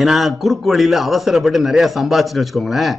ஏன்னா குறுக்கு வழியில் அவசரப்பட்டு நிறைய சம்பாதிச்சுன்னு வச்சுக்கோங்களேன்.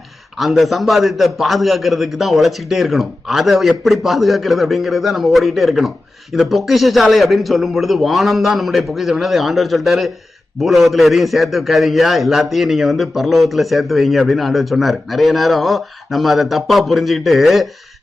அந்த சம்பாதித்தை பாதுகாக்கிறதுக்கு தான் உழைச்சிக்கிட்டே இருக்கணும். அதை எப்படி பாதுகாக்கிறது அப்படிங்கிறது தான் நம்ம ஓடிக்கிட்டே இருக்கணும். இந்த பொக்கிஷ சாலை அப்படின்னு சொல்லும் பொழுது வானம் தான் நம்முடைய பொக்கிஷம் ஆண்டவர் சொல்லிட்டாரு பூலோகத்தில் எதையும் சேர்த்து வைக்காதீங்க எல்லாத்தையும் நீங்கள் வந்து பரலோகத்தில் சேர்த்து வைங்க அப்படின்னு ஆண்டவர் சொன்னார். நிறைய நேரம் நம்ம அதை தப்பாக புரிஞ்சுக்கிட்டு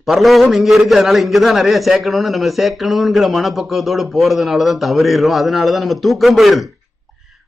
பரலோகம் இங்கே இருக்கு அதனால இங்கதான் நிறைய சேர்க்கணும்னு நம்ம சேர்க்கணுங்கிற மனப்பக்குவத்தோடு போறதுனால தான் தவறிடுறோம். அதனால தான் நம்ம தூக்கம் போயிடுது.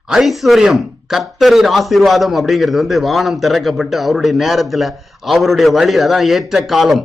ஐஸ்வர்யம் கர்த்தரின் ஆசீர்வாதம் அப்படிங்கிறது வந்து வானம் திறக்கப்பட்டு அவருடைய நேரத்துல அவருடைய வழியில் அதான் ஏற்ற காலம்.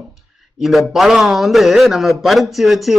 இந்த பழம் வந்து நம்ம பறிச்சு வச்சு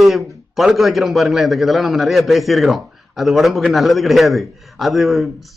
பழுக்க வைக்கிறோம் பாருங்களேன் இதுக்கு இதெல்லாம் நம்ம நிறைய பேசியிருக்கிறோம். அது உடம்புக்கு நல்லது கிடையாது. அது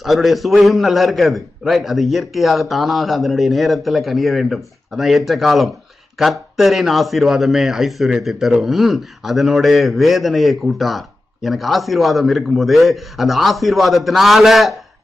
அதனுடைய சுவையும் நல்லா இருக்காது. ரைட் அது இயற்கையாக தானாக அதனுடைய நேரத்துல கனிய வேண்டும். அதான் ஏற்ற காலம். கர்த்தரின் ஆசீர்வாதமே ஐஸ்வர்யத்தை தரும். அதனோட வேதனையை கூட்டார். எனக்கு ஆசீர்வாதம் இருக்கும்போது அந்த ஆசீர்வாதத்தினால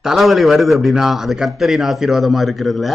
தலைவலி வருது அப்படின்னா அது கர்த்தரின் ஆசீர்வாதமா இருக்கிறதுல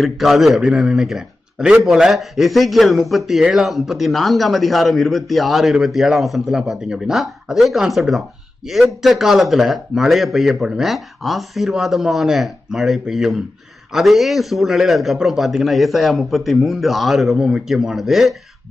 இருக்காது அப்படின்னு நான் நினைக்கிறேன். அதே போல இசைக்கியல் முப்பத்தி ஏழாம் முப்பத்தி நான்காம் அதிகாரம் இருபத்தி ஆறு இருபத்தி ஏழாம் வசனத்துலாம் பார்த்தீங்க அப்படின்னா அதே கான்செப்ட் தான். ஏற்ற காலத்துல மழையை பெய்ய பண்ணுவேன் ஆசீர்வாதமான மழை பெய்யும். அதே சூழ்நிலையில் அதுக்கப்புறம் பார்த்தீங்கன்னா ஏசாயா முப்பத்தி மூன்று ஆறு ரொம்ப முக்கியமானது.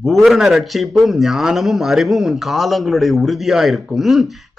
பூரண ரட்சிப்பும் ஞானமும் அறிவும் உன் காலங்களுடைய உறுதியா இருக்கும்.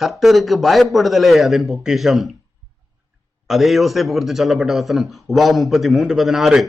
கர்த்தருக்கு பயப்படுதலே அதன் பொக்கிஷம். அதே யோசேப்பு குறித்து சொல்லப்பட்ட வசனம் உபா முப்பத்தி மூன்று பதினாறு.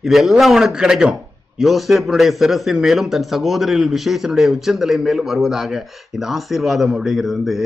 இது எல்லாம் உனக்கு கிடைக்கும். யோசேப்பினுடைய சிரசின் மேலும் தன் சகோதரில் விசேஷனுடைய உச்சந்தலையின் மேலும் வருவதாக இந்த ஆசீர்வாதம் அப்படிங்கிறது வந்து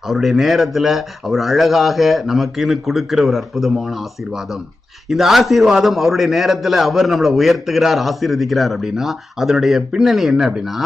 அவருடைய நேரத்தில் அவர் அழகாக நமக்குன்னு கொடுக்கிற ஒரு அற்புதமான ஆசீர்வாதம். இந்த ஆசீர்வாதம் அவருடைய நேரத்துல அவர் நம்மளை உயர்த்துகிறார் ஆசீர்வதிக்கிறார் அப்படின்னா அதனுடைய பின்னணி என்ன அப்படின்னா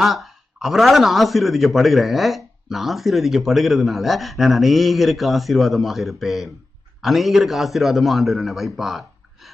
அவரால் நான் ஆசீர்வதிக்கப்படுகிறேன் நான் ஆசீர்வதிக்கப்படுகிறதுனால நான் அநேகருக்கு ஆசீர்வாதமாக இருப்பேன். அநேகருக்கு ஆசீர்வாதமா ஆண்டவர் என்னை வைப்பார்.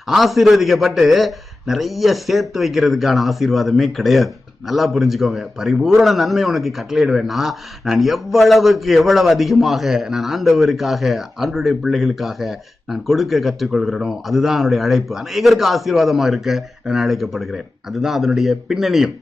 ஆசீர்வதிக்கப்பட்டு நிறைய சேர்த்து வைக்கிறதுக்கான ஆசீர்வாதமே கிடையாது. நல்லா புரிஞ்சுக்கோங்க. பரிபூரண நன்மை உனக்கு கட்டளையிடுவேன்னா நான் எவ்வளவுக்கு எவ்வளவு அதிகமாக நான் ஆண்டவருக்காக ஆண்டுடைய பிள்ளைகளுக்காக நான் கொடுக்க கற்றுக்கொள்கிறேனோ அதுதான் என்னுடைய அழைப்பு. அநேகருக்கு ஆசீர்வாதமாக இருக்க நான் அழைக்கப்படுகிறேன். அதுதான் அதனுடைய பின்னணியும்.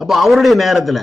அப்போ அவருடைய நேரத்துல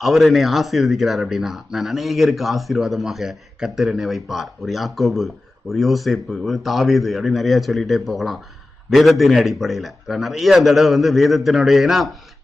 அவர் என்னை ஆசீர்வதிக்கிறார் அப்படின்னா நான் அநேகருக்கு ஆசீர்வாதமாக கத்தர் என்னை வைப்பார். ஒரு யாக்கோபு ஒரு யோசேப்பு ஒரு தாவீது அப்படின்னு நிறைய சொல்லிகிட்டே போகலாம். வேதத்தின் அடிப்படையில். நான் நிறைய அந்த தடவை வந்து வேதத்தினுடைய ஏன்னா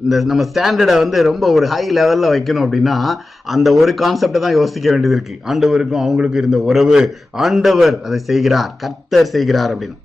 இந்த நம்ம ஸ்டாண்டர்டை வந்து ரொம்ப ஒரு ஹை லெவலில் வைக்கணும் அப்படின்னா அந்த ஒரு கான்செப்டை தான் யோசிக்க வேண்டியது இருக்கு. ஆண்டவருக்கும் அவங்களுக்கும் இருந்த உறவு. ஆண்டவர் அதை செய்கிறார். கர்த்தர் செய்கிறார் அப்படின்னு.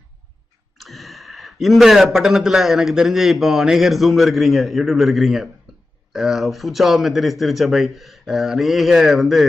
இந்த பட்டணத்தில் எனக்கு தெரிஞ்சு இப்போ அநேகர் ஜூமில் இருக்கிறீங்க யூடியூப்ல இருக்கிறீங்க. அஹ் ஃபுச்சா மெத்தடிஸ் திருச்சபை அநேக வந்து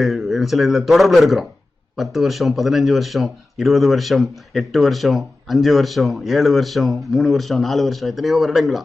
சில இதில் தொடர்பில் இருக்கிறோம். பத்து வருஷம் பதினஞ்சு வருஷம் இருபது வருஷம் எட்டு வருஷம் அஞ்சு வருஷம் ஏழு வருஷம் மூணு வருஷம் நாலு வருஷம் எத்தனையோ வருடங்களா.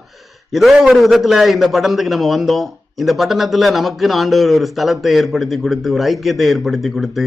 ஏதோ ஒரு விதத்துல இந்த பட்டணத்துக்கு நம்ம வந்தோம். இந்த பட்டணத்துல நமக்குன்னு ஆண்டவர் ஒரு ஸ்தலத்தை ஏற்படுத்தி கொடுத்து ஒரு ஐக்கியத்தை ஏற்படுத்தி கொடுத்து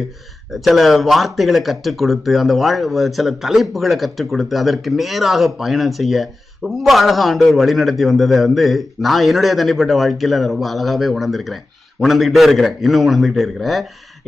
சில வார்த்தைகளை கற்றுக் கொடுத்து அந்த வாழ் சில தலைப்புகளை கற்றுக் கொடுத்து அதற்கு நேராக பயணம் செய்ய ரொம்ப அழகா ஆண்டவர் வழிநடத்தி வந்ததை வந்து நான் என்னுடைய தனிப்பட்ட வாழ்க்கையில நான் ரொம்ப அழகாவே உணர்ந்திருக்கிறேன். உணர்ந்துகிட்டே இருக்கிறேன். இன்னும் உணர்ந்துகிட்டே இருக்கிறேன்.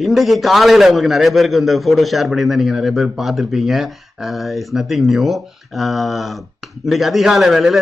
இன்றைக்கு காலையில் உங்களுக்கு நிறைய பேருக்கு இந்த ஃபோட்டோ ஷேர் பண்ணியிருந்தேன். நீங்கள் நிறைய பேர் பார்த்துருப்பீங்க. இட்ஸ் நத்திங் நியூ இன்றைக்கி அதிகாலை வேலையில்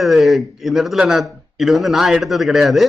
இந்த இடத்துல நான் இது வந்து நான் எடுத்தது கிடையாது.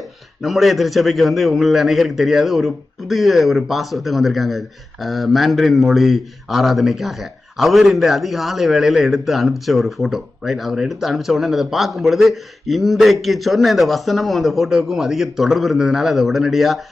நம்முடைய திருச்சபைக்கு வந்து உங்களை அநேகருக்கு தெரியாது. ஒரு புது ஒரு பாஸ் ஒருத்தவங்க வந்திருக்காங்க மேண்ட்ரின் மொழி ஆராதனைக்காக. அவர் இந்த அதிகாலை வேலையில் எடுத்து அனுப்பிச்ச ஒரு ஃபோட்டோ ரைட் அவர் எடுத்து அனுப்பிச்ச உடனே அதை பார்க்கும் பொழுது இன்றைக்கு சொன்ன இந்த வசனமும் அந்த ஃபோட்டோவுக்கும் அதிக தொடர்பு இருந்ததுனால அதை உடனடியாக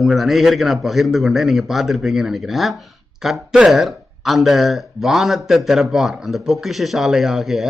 உங்கள் அநேகருக்கு நான் பகிர்ந்து கொண்டேன். நீங்க பார்த்துருப்பீங்கன்னு நினைக்கிறேன். கத்தர் அந்த வானத்தை திறப்பார். அந்த பொக்கிஷ சாலையாகிய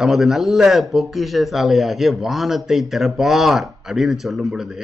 தமது நல்ல பொக்கிஷ சாலையாகிய வானத்தை திறப்பார் அப்படின்னு சொல்லும் பொழுது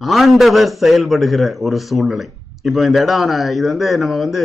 ஆண்டவர் செயல்படுகிற ஒரு சூழ்நிலை. இப்போ இந்த இடம் நான் இது வந்து நம்ம வந்து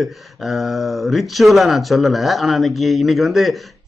ரிச்சுவலாக நான் சொல்லலை. ஆனால் இன்னைக்கு இன்னைக்கு வந்து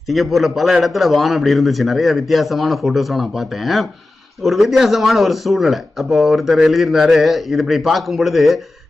சிங்கப்பூரில் பல இடத்துல வானம் அப்படி இருந்துச்சு. நிறைய வித்தியாசமான ஃபோட்டோஸ்லாம் நான் பார்த்தேன். ஒரு வித்தியாசமான ஒரு சூழ்நிலை. அப்போ ஒருத்தர் எழுதியிருந்தாரு இது இப்படி பார்க்கும் பொழுது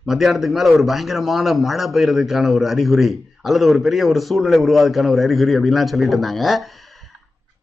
மத்தியானத்துக்கு மேலே ஒரு பயங்கரமான மழை பெய்யறதுக்கான ஒரு அறிகுறி அல்லது ஒரு பெரிய ஒரு சூழ்நிலை உருவாதுக்கான ஒரு அறிகுறி அப்படின்லாம் சொல்லிட்டு இருந்தாங்க.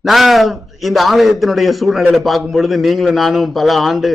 நான் இந்த ஆலயத்தினுடைய சூழ்நிலையில பார்க்கும் பொழுது நீங்களும் நானும் பல ஆண்டு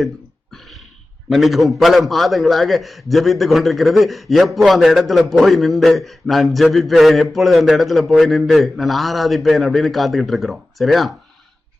மன்னிக்கும் பல மாதங்களாக ஜெபித்து கொண்டிருக்கிறது. எப்போ அந்த இடத்துல போய் நின்று நான் ஜெபிப்பேன் எப்பொழுது அந்த இடத்துல போய் நின்று நான் ஆராதிப்பேன் அப்படின்னு காத்துக்கிட்டு இருக்கிறோம். சரியா?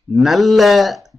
நல்ல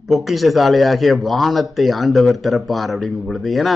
பொக்கிஷ சாலையாகிய வானத்தை ஆண்டவர் திறப்பார் அப்படிங்கும் பொழுது ஏன்னா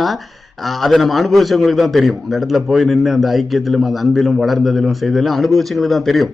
அதை நம்ம அனுபவிச்சவங்களுக்கு தான் தெரியும். அந்த இடத்துல போய் நின்று அந்த ஐக்கியத்திலும் அந்த அன்பிலும் வளர்ந்ததிலும் செய்ததிலும் அனுபவிச்சவங்களுக்கு தான் தெரியும்.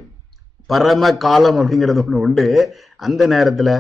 பரம காலம் அப்படிங்கிறது ஒன்று உண்டு. அந்த நேரத்தில்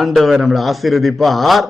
ஆண்டவர் நம்மளை ஆசீர்வதிப்பார்.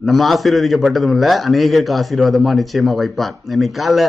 நம்ம ஆசீர்வதிக்கப்பட்டதும் இல்லை அநேகருக்கு ஆசீர்வாதமாக நிச்சயமாக வைப்பார். இன்னைக்கு காலைல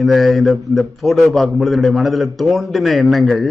இந்த இந்த இந்த ஃபோட்டோவை பார்க்கும்பொழுது என்னுடைய மனதில் தோண்டின எண்ணங்கள்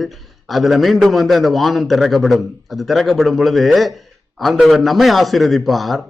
அதில் மீண்டும் வந்து அந்த வானம் திறக்கப்படும். அது திறக்கப்படும் பொழுது ஆண்டவர் நம்மை ஆசீர்வதிப்பார்.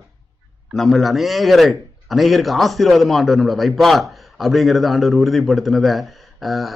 நம்ம அநேகரை அநேகருக்கு ஆசீர்வாதமாக ஆண்டவர் நம்மளை வைப்பார் அப்படிங்கிறத ஆண்டவர் உறுதிப்படுத்தினதை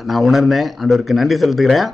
நான் உணர்ந்தேன். ஆண்டவருக்கு நன்றி செலுத்துகிறேன்.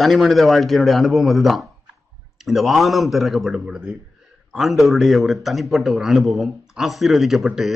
தனி மனித வாழ்க்கையினுடைய அனுபவம் அதுதான். இந்த வானம் திறக்கப்படும் பொழுது ஆண்டவருடைய ஒரு தனிப்பட்ட ஒரு அனுபவம் ஆசீர்வதிக்கப்பட்டு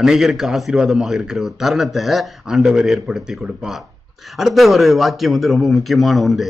அநேகருக்கு ஆசீர்வாதமாக இருக்கிற ஒரு தருணத்தை ஆண்டவர் ஏற்படுத்தி கொடுப்பார். அடுத்த ஒரு வாக்கியம் வந்து ரொம்ப முக்கியமான ஒன்று.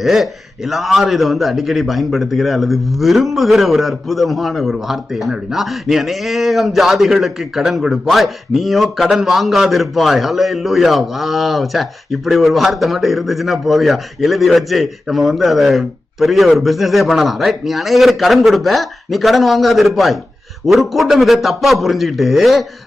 எல்லாரும் இதை வந்து அடிக்கடி பயன்படுத்துகிற அல்லது விரும்புகிற ஒரு அற்புதமான ஒரு வார்த்தை என்ன அப்படின்னா நீ அநேகம் ஜாதிகளுக்கு கடன் கொடுப்பாய் நீயோ கடன் வாங்காதிருப்பாய். ஹலோ லூயா வா சே இப்படி ஒரு வார்த்தை மட்டும் இருந்துச்சுன்னா போதியா? எழுதி வச்சு நம்ம வந்து அதை பெரிய ஒரு பிசினஸே பண்ணலாம் ரைட் நீ அநேகருக்கு கடன் கொடுப்ப நீ கடன் வாங்காது இருப்பாய் ஒரு கூட்டம் இதை தப்பா புரிஞ்சுக்கிட்டு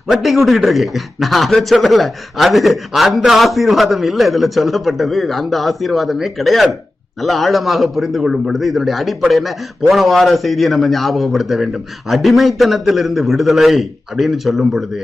வட்டிக்கு விட்டுக்கிட்டு இருக்கு. நான் அதை சொல்லல. அது அந்த ஆசீர்வாதம் இல்லை இதுல சொல்லப்பட்டது. அந்த ஆசீர்வாதமே கிடையாது. நல்லா ஆழமாக புரிந்து கொள்ளும் பொழுது இதனுடைய அடிப்படை என்ன? போன வார செய்தியை நம்ம ஞாபகப்படுத்த வேண்டும். அடிமைத்தனத்திலிருந்து விடுதலை அப்படின்னு சொல்லும் பொழுது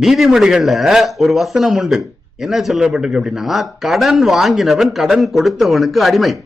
நீதிமொழிகள்ல ஒரு வசனம் உண்டு. என்ன சொல்லப்பட்டிருக்கு அப்படின்னா கடன் வாங்கினவன் கடன் கொடுத்தவனுக்கு அடிமை.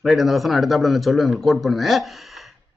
ரைட் அந்த வசனம் அடுத்தாப்புல நான் சொல்லுவேன் கோட் பண்ணுவேன்.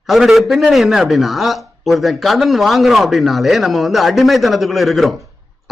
அதனுடைய பின்னணி என்ன அப்படின்னா ஒருத்தன் கடன் வாங்குறோம் அப்படின்னாலே நம்ம வந்து அடிமைத்தனத்துக்குள்ள இருக்கிறோம்.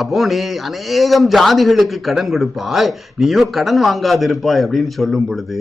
அப்போ நீ அநேகம் ஜாதிகளுக்கு கடன் கொடுப்பாய் நீயும் கடன் வாங்காது இருப்பாய் அப்படின்னு சொல்லும் பொழுது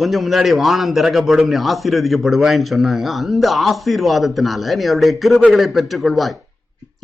கொஞ்சம் முன்னாடி வானம் திறக்கப்படும் நீ ஆசீர்வதிக்கப்படுவாய்ன்னு சொன்னாங்க. அந்த ஆசீர்வாதத்தினால நீ அவருடைய கிருபைகளை பெற்றுக்கொள்வாய்.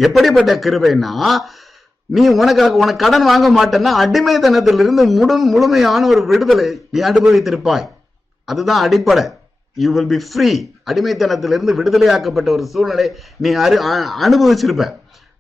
எப்படிப்பட்ட கிருபைன்னா நீ உனக்காக உனக்கு கடன் வாங்க மாட்டேன்னா அடிமைத்தனத்திலிருந்து முழு முழுமையான ஒரு விடுதலை நீ அனுபவித்திருப்பாய். அதுதான் அடிப்படை. யூ வில் பி ஃப்ரீ அடிமைத்தனத்திலிருந்து விடுதலையாக்கப்பட்ட ஒரு சூழ்நிலை நீ அரு அனுபவிச்சிருப்ப.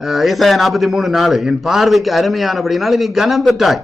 ஏசாய நாற்பத்தி மூணு நாலு. என் பார்வைக்கு அருமையானபடினால நீ கனம் பெற்றாய்.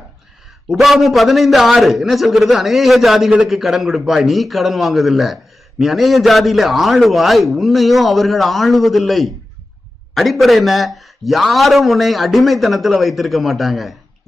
உபாகமும் பதினைந்து ஆறு. என்ன சொல்கிறது? அநேக ஜாதிகளுக்கு கடன் கொடுப்பாய். நீ கடன் வாங்குவதில்லை. நீ அநேக ஜாதியில ஆளுவாய். உன்னையும் அவர்கள் ஆளுவதில்லை. அடிப்படை என்ன? யாரும் உன்னை அடிமைத்தனத்துல வைத்திருக்க மாட்டாங்க.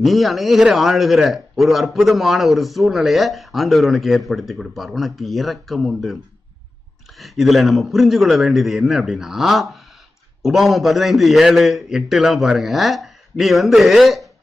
நீ அநேகரை ஆளுகிற ஒரு அற்புதமான ஒரு சூழ்நிலையை ஆண்டவர் உனக்கு ஏற்படுத்தி கொடுப்பார். உனக்கு இரக்கம் உண்டு. இதுல நம்ம புரிஞ்சு கொள்ள வேண்டியது என்ன அப்படின்னா உபாமா பதினைந்து ஏழு எட்டுலாம் பாருங்க. நீ வந்து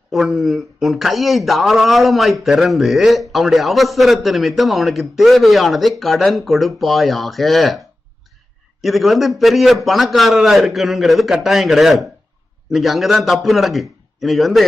உன் உன் கையை தாராளமாய் திறந்து அவனுடைய அவசரத்து நிமித்தம் அவனுக்கு தேவையானதை கடன் கொடுப்பாயாக. இதுக்கு வந்து பெரிய பணக்காரரா இருக்கணுங்கிறது கட்டாயம் கிடையாது. இன்னைக்கு அங்கதான் தப்பு நடக்கு. இன்னைக்கு வந்து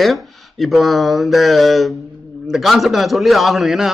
இப்போ இந்த இந்த கான்செப்ட் நான் சொல்லி ஆகணும். ஏன்னா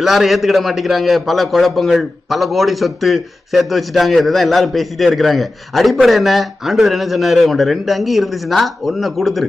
எல்லாரும் ஏத்துக்கிட மாட்டேங்கிறாங்க. பல குழப்பங்கள் பல கோடி சொத்து சேர்த்து வச்சுட்டாங்க. இதுதான் எல்லாரும் பேசிட்டே இருக்கிறாங்க. அடிப்படை என்ன? ஆண்டவர் என்ன சொன்னாரு? உன்ட ரெண்டு அங்கி இருந்துச்சுன்னா ஒன்றை கொடுத்துரு.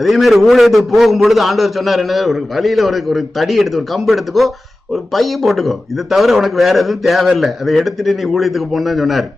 அதே மாதிரி ஊழியத்துக்கு போகும்பொழுது ஆண்டவர் சொன்னார் என்ன? ஒரு வழியில ஒரு ஒரு தடி எடுத்து ஒரு கம்பு எடுத்துக்கோ ஒரு பைய போட்டுக்கோ. இது தவிர உனக்கு வேற எதுவும் தேவையில்லை. அதை எடுத்துட்டு நீ ஊழியத்துக்கு போகணும்னு சொன்னாரு.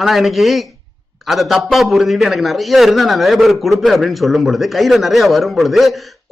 ஆனா இன்னைக்கு அதை தப்பா புரிஞ்சுக்கிட்டு எனக்கு நிறைய இருந்தா நான் நிறைய பேருக்கு கொடுப்பேன் அப்படின்னு சொல்லும் பொழுது கையில நிறைய வரும் பொழுது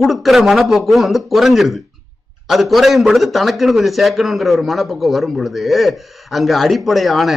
கொடுக்கிற மனப்போக்கம் வந்து குறைஞ்சிருது. அது குறையும் பொழுது தனக்குன்னு கொஞ்சம் சேர்க்கணுங்கிற ஒரு மனப்போக்கம் வரும் பொழுது அங்க அடிப்படையான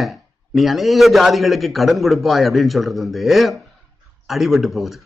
நீ அநேக ஜாதிகளுக்கு கடன் கொடுப்பாய் அப்படின்னு சொல்றது வந்து அடிபட்டு போகுது.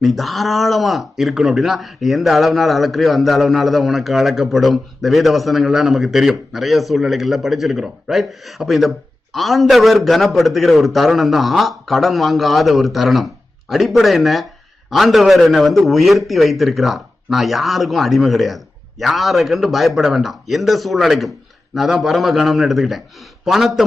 நீ தாராளமா இருக்கணும் அப்படின்னா நீ எந்த அளவுனால அளக்குறியோ அந்த அளவுனால தான் உனக்கு அளக்கப்படும். இந்த வேத வசனங்கள்லாம் நமக்கு தெரியும். நிறைய சூழ்நிலைகள்ல படிச்சிருக்கிறோம் ரைட் அப்ப இந்த ஆண்டவர் கனப்படுத்துகிற ஒரு தருணம் தான் கடன் வாங்காத ஒரு தருணம். அடிப்படை என்ன? ஆண்டவர் என்னை வந்து உயர்த்தி வைத்திருக்கிறார். நான் யாருக்கும் அடிமை கிடையாது. யாரை கண்டு பயப்பட வேண்டாம். எந்த சூழ்நிலைக்கும். நான் தான் பரம கணம்னு எடுத்துக்கிட்டேன். பணத்தை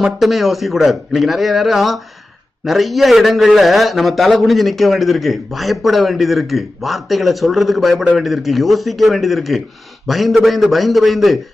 மட்டுமே யோசிக்க கூடாது இன்னைக்கு நிறைய நேரம் நிறைய இடங்கள்ல நம்ம தலை குனிஞ்சு நிக்க வேண்டியது இருக்கு. பயப்பட வேண்டியது இருக்கு. வார்த்தைகளை சொல்றதுக்கு பயப்பட வேண்டியது இருக்கு. யோசிக்க வேண்டியது இருக்கு. பயந்து பயந்து பயந்து பயந்து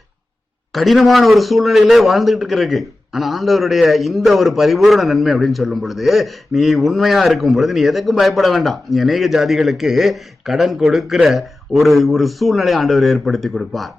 கடினமான ஒரு சூழ்நிலையிலே வாழ்ந்துகிட்டு இருக்கிறதுக்கு ஆனா ஆண்டவருடைய இந்த ஒரு பரிபூரண நன்மை அப்படின்னு சொல்லும் பொழுது நீ உண்மையா இருக்கும் பொழுது நீ எதுக்கும் பயப்பட வேண்டாம். அநேக ஜாதிகளுக்கு கடன் கொடுக்கிற ஒரு ஒரு சூழ்நிலை ஆண்டவர் ஏற்படுத்தி கொடுப்பார்.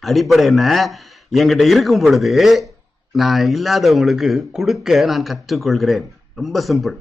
அடிப்படை என்ன? என்கிட்ட இருக்கும் பொழுது நான் இல்லாதவங்களுக்கு கொடுக்க நான் கற்றுக்கொள்கிறேன். ரொம்ப சிம்பிள்.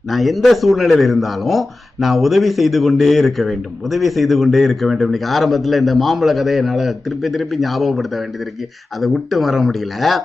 நான் எந்த சூழ்நிலையில் இருந்தாலும் நான் உதவி செய்து கொண்டே இருக்க வேண்டும். உதவி செய்து கொண்டே இருக்க வேண்டும். இன்னைக்கு ஆரம்பத்தில் இந்த மாம்பழ கதையை என்னால் திருப்பி திருப்பி ஞாபகப்படுத்த வேண்டியது இருக்கு. அதை விட்டு வர முடியல.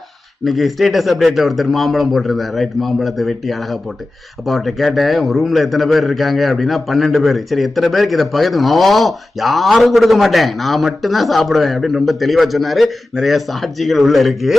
இன்னைக்கு ஸ்டேட்டஸ் அப்டேட்ல ஒருத்தர் மாம்பழம் போட்டிருந்தார். ரைட் மாம்பழத்தை வெட்டி அழகா போட்டு. அப்போ அவர்கிட்ட கேட்டேன் ரூம்ல எத்தனை பேர் இருக்காங்க? அப்படின்னா பன்னெண்டு பேர். சரி எத்தனை பேருக்கு இதை பகிர்ந்துக்கணும்? யாரும் கொடுக்க மாட்டேன். நான் மட்டும்தான் சாப்பிடுவேன். அப்படின்னு ரொம்ப தெளிவா சொன்னாரு. நிறைய சாட்சிகள் உள்ள இருக்கு.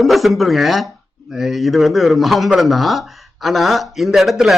ரொம்ப சிம்பிளுங்க. இது வந்து ஒரு மாம்பழம் தான். ஆனா இந்த இடத்துல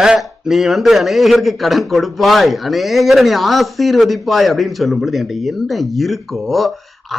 நீ வந்து அநேகருக்கு கடன் கொடுப்பாய். அநேகரை நீ ஆசீர்வதிப்பாய் அப்படின்னு சொல்லும் பொழுது என்கிட்ட என்ன இருக்கோ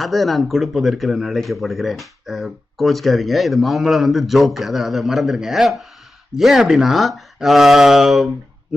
அதை நான் கொடுப்பதற்கு நான் அழைக்கப்படுகிறேன். கோச்சிக்காதீங்க. இது மாம்பழம் வந்து ஜோக் அதை அதை மறந்துடுங்க ஏன் அப்படின்னா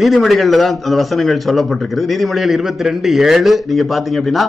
நீதிமொழிகளில் தான் அந்த வசனங்கள் சொல்லப்பட்டிருக்கிறது. நீதிமொழிகள் இருபத்தி ரெண்டு ஏழு நீங்கள் பார்த்தீங்க அப்படின்னா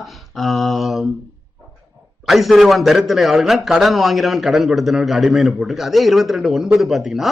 ஐஸ்வர்யவான் தரித்திரை ஆளுகிறான் கடன் வாங்கினவன் கடன் கொடுத்தவனுக்கு அடிமைன்னு போட்டிருக்கு. அதே இருபத்தி ரெண்டு ஒன்பது பார்த்தீங்கன்னா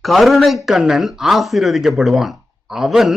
கருணை கண்ணன் ஆசீர்வதிக்கப்படுவான். அவன்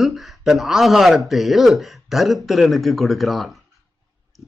தன் ஆகாரத்தில் தரித்திரனுக்கு கொடுக்கிறான்.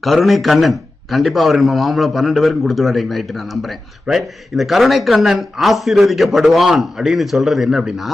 கருணை கண்ணன். கண்டிப்பா அவர் நம்ம மாம்பழம் பன்னெண்டு பேருக்கும் கொடுத்துருவாரு நைட்டு நான் நம்புறேன். ரைட் இந்த கருணை கண்ணன் ஆசீர்வதிக்கப்படுவான் அப்படின்னு சொல்றது என்ன அப்படின்னா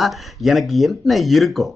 எனக்கு என்ன இருக்கோ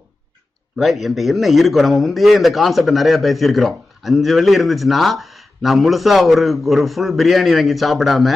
ரைட் என்கிட்ட என்ன இருக்கோ நம்ம முந்தையே இந்த கான்செப்ட் நிறைய பேசியிருக்கிறோம். அஞ்சு வெள்ளி இருந்துச்சுன்னா நான் முழுசா ஒரு ஒரு ஃபுல் பிரியாணி வாங்கி சாப்பிடாம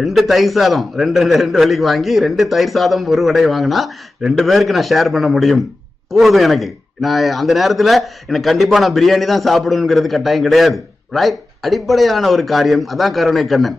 ரெண்டு தயிர் சாதம் ரெண்டு ரெண்டு ரெண்டு வெள்ளிக்கு வாங்கி ரெண்டு தயிர் சாதம் ஒரு வடை வாங்கினா ரெண்டு பேருக்கு நான் ஷேர் பண்ண முடியும். போதும் எனக்கு. நான் அந்த நேரத்தில் எனக்கு கண்டிப்பாக நான் பிரியாணி தான் சாப்பிடணுங்கிறது கட்டாயம் கிடையாது. ரைட் அடிப்படையான ஒரு காரியம். அதான் கருணை கண்ணன்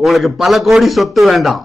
உங்களுக்கு பல கோடி சொத்து வேண்டாம்.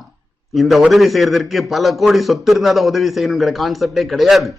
இந்த உதவி செய்யறதற்கு பல கோடி சொத்து இருந்தா தான் உதவி செய்யணுங்கிற கான்செப்டே கிடையாது.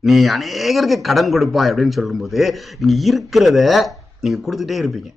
நீ அநேகருக்கு கடன் கொடுப்பாய் அப்படின்னு சொல்லும்போது நீங்க இருக்கிறத நீங்க கொடுத்துட்டே இருப்பீங்க.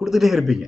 கொடுத்துட்டே இருப்பீங்க.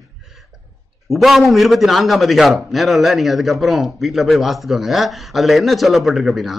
உபாமம் இருபத்தி நான்காம் அதிகாரம். நேரம் இல்லை நீங்க அதுக்கப்புறம் வீட்டில் போய் வாசித்துக்கோங்க அதுல என்ன சொல்லப்பட்டிருக்கு அப்படின்னா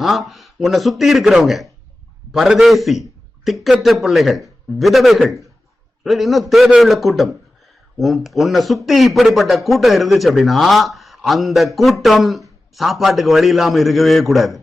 உன்னை சுத்தி இருக்கிறவங்க பரதேசி திக்கற்ற பிள்ளைகள் விதவைகள்? இன்னும் தேவையுள்ள கூட்டம். உன்- உன்னை சுத்தி இப்படிப்பட்ட கூட்டம் இருந்துச்சு அப்படின்னா அந்த கூட்டம் சாப்பாட்டுக்கு வழி இல்லாம இருக்கவே கூடாது.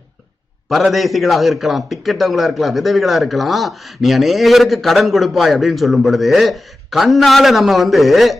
பரதேசிகளாக இருக்கலாம் திக்கட்டவங்களா இருக்கலாம் விதவிகளா இருக்கலாம் நீ அநேகருக்கு கடன் கொடுப்பாய் அப்படின்னு சொல்லும் பொழுது கண்ணால நம்ம வந்து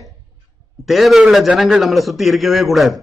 தேவையுள்ள ஜனங்கள் நம்மளை சுத்தி இருக்கவே கூடாது.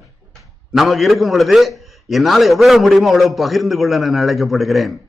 நமக்கு இருக்கும் பொழுது என்னால எவ்வளவு முடியுமோ அவ்வளவு பகிர்ந்து கொள்ள நான் அழைக்கப்படுகிறேன்.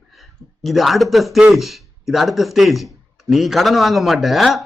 இது அடுத்த ஸ்டேஜ் இது அடுத்த ஸ்டேஜ் நீ கடன் வாங்க மாட்ட.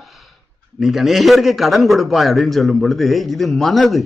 நீ அநேகருக்கு கடன் கொடுப்பாய் அப்படின்னு சொல்லும் பொழுது இது மனது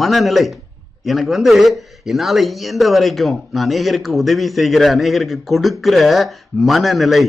மனநிலை. எனக்கு வந்து என்னால் இயன்ற வரைக்கும் நான் அநேகருக்கு உதவி செய்கிற அநேகருக்கு கொடுக்கிற மனநிலை.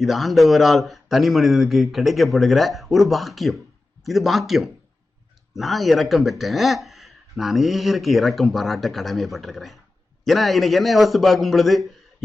இது ஆண்டவரால் தனி மனிதனுக்கு கிடைக்கப்படுகிற ஒரு பாக்கியம். இது பாக்கியம். நான் இறக்கம் பெற்றேன். நான் அநேகருக்கு இறக்கம் பாராட்ட கடமைப்பட்டிருக்கிறேன் ஏன்னா இன்னைக்கு என்ன யோசித்து பார்க்கும் பொழுது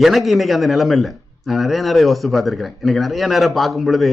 எனக்கு இன்னைக்கு அந்த நிலைமை இல்லை. நான் நிறைய நேரம் யோசித்து பார்த்துருக்கிறேன். இன்னைக்கு நிறைய நேரம் பார்க்கும் பொழுது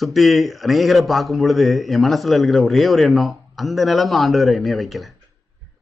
சுற்றி அநேகரை பார்க்கும் பொழுது என் மனசில் இருக்கிற ஒரே ஒரு எண்ணம் அந்த நிலைமை ஆண்டவரை என்னைய வைக்கல.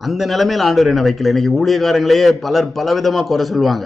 அந்த நிலைமையில் ஆண்டவர் என்ன வைக்கல. இன்னைக்கு ஊழியக்காரங்களையே பலர் பலவிதமாக குறை சொல்லுவாங்க.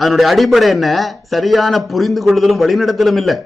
அதனுடைய அடிப்படை என்ன? சரியான புரிந்து கொள்ளுதலும் வழிநடத்தலும் இல்லை.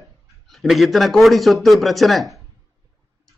இன்னைக்கு இத்தனை கோடி சொத்து பிரச்சனை.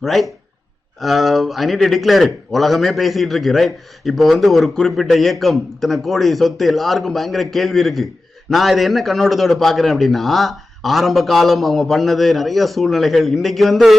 Right I need declare it உலகமே பேசிட்டு இருக்கு ரைட் இப்போ வந்து ஒரு குறிப்பிட்ட இயக்கம் இத்தனை கோடி சொத்து எல்லாருக்கும் பயங்கர கேள்வி இருக்கு. நான் இதை என்ன கண்ணோட்டத்தோடு பார்க்குறேன் அப்படின்னா ஆரம்ப காலம் அவங்க பண்ணது நிறைய சூழ்நிலைகள். இன்னைக்கு வந்து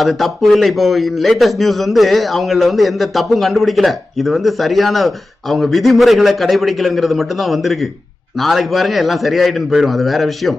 அது தப்பு இல்லை. இப்போ லேட்டஸ்ட் நியூஸ் வந்து அவங்கள வந்து எந்த தப்பும் கண்டுபிடிக்கல. இது வந்து சரியான அவங்க விதிமுறைகளை கடைபிடிக்கலங்கிறது மட்டும்தான் வந்திருக்கு. நாளைக்கு பாருங்க எல்லாம் சரியாயிட்டுன்னு போயிடும். அது வேற விஷயம்.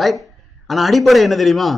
ரைட் ஆனா அடிப்படை என்ன தெரியுமா?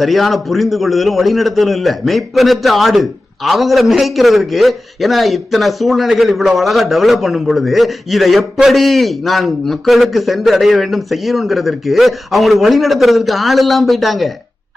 சரியான புரிந்து கொள்ளுதலும் வழிநடத்தலும் இல்லை. மெய்ப்பனற்ற ஆடு. அவங்கள மேய்க்கிறதுக்கு ஏன்னா இத்தனை சூழ்நிலைகள் இவ்வளவு அழகா டெவலப் பண்ணும் பொழுது இதை எப்படி நான் மக்களுக்கு சென்று அடைய வேண்டும் செய்யணுங்கிறதுக்கு அவங்களுக்கு வழி நடத்துறதுக்கு ஆள் எல்லாம் போயிட்டாங்க.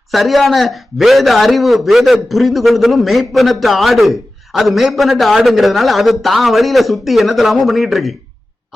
சரியான வேத அறிவு வேத புரிந்து கொள்ளுதலும் மேய்ப்பனற்ற ஆடு. அது மேய்ப்பனற்ற ஆடுங்கிறதுனால அது தான் வழியில சுத்தி என்னத்தலாமோ பண்ணிட்டு இருக்கு.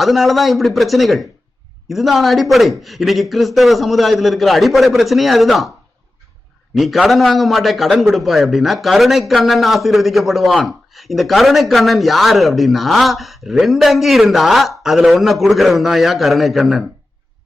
அதனாலதான் இப்படி பிரச்சனைகள். இதுதான் அடிப்படை. இன்னைக்கு கிறிஸ்தவ சமுதாயத்தில் இருக்கிற அடிப்படை பிரச்சனையே அதுதான். நீ கடன் வாங்க மாட்டே கடன் கொடுப்பாய் அப்படின்னா கருணை கண்ணன் ஆசீர்வதிக்கப்படுவான். இந்த கருணை கண்ணன் யாரு அப்படின்னா ரெண்டு அங்கி இருந்தா அதுல ஒன்ன கொடுக்கறவன் தான் ஏன் கருணை கண்ணன்.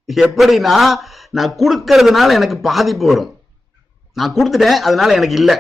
எப்படின்னா நான் கொடுக்கறதுனால எனக்கு பாதிப்பு வரும். நான் கொடுத்துட்டேன் அதனால எனக்கு இல்லை.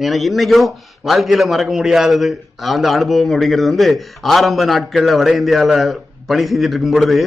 எனக்கு இன்னைக்கும் வாழ்க்கையில மறக்க முடியாதது அந்த அனுபவம் அப்படிங்கிறது வந்து ஆரம்ப நாட்கள்ல வட இந்தியாவில் பணி செஞ்சுட்டு இருக்கும் பொழுது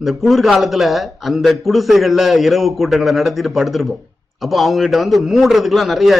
இந்த குளிர்காலத்துல அந்த குடிசைகள்ல இரவு கூட்டங்களை நடத்திட்டு படுத்திருப்போம். அப்போ அவங்ககிட்ட வந்து மூடுறதுக்குலாம் நிறைய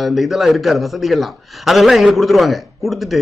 அந்த இதெல்லாம் இருக்காது வசதிகள்லாம். அதெல்லாம் எங்களுக்கு கொடுத்துருவாங்க. கொடுத்துட்டு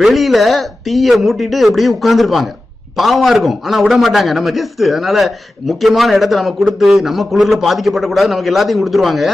வெளியில தீயை மூட்டிட்டு இப்படியே உட்காந்துருப்பாங்க பாவமா இருக்கும். ஆனா விட மாட்டாங்க. நம்ம கெஸ்ட் அதனால முக்கியமான இடத்த நம்ம கொடுத்து நம்ம குளிர்ல பாதிக்கப்படக்கூடாது நமக்கு எல்லாத்தையும் கொடுத்துருவாங்க.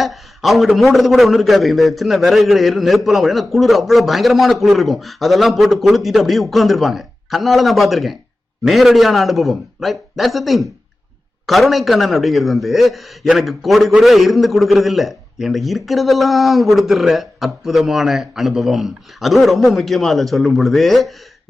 அவங்ககிட்ட மூடுறது கூட ஒன்றும் இருக்காது. இந்த சின்ன விறகுகள் எரு நெருப்பெல்லாம் ஏன்னா குளிர் அவ்வளவு பயங்கரமான குளிர் இருக்கும். அதெல்லாம் போட்டு கொளுத்திட்டு அப்படியே உட்காந்துருப்பாங்க கண்ணால நான் பார்த்துருக்கேன். நேரடியான அனுபவம். ரைட் தட்ஸ் திங் கருணை கண்ணன் அப்படிங்கிறது வந்து எனக்கு கோடி கோடியா இருந்து கொடுக்கறது இல்ல என்கிட்ட இருக்கிறதெல்லாம் கொடுத்துடுற அற்புதமான அனுபவம். அதுவும் ரொம்ப முக்கியமா அதை சொல்லும் பொழுது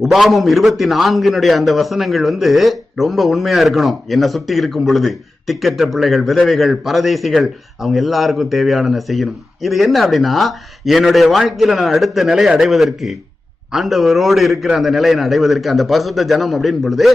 உபாமம் இருபத்தி நான்கினுடைய அந்த வசனங்கள் வந்து ரொம்ப உண்மையா இருக்கணும். என்னை சுத்தி இருக்கும் பொழுது திக்கற்ற பிள்ளைகள் விதவைகள் பரதேசிகள் அவங்க எல்லாருக்கும் தேவையானதை செய்யணும். இது என்ன அப்படின்னா என்னுடைய வாழ்க்கையில நான் அடுத்த நிலையை அடைவதற்கு ஆண்டவரோடு இருக்கிற அந்த நிலையை நான் அடைவதற்கு அந்த பசுத்த ஜனம் அப்படின்னு பொழுது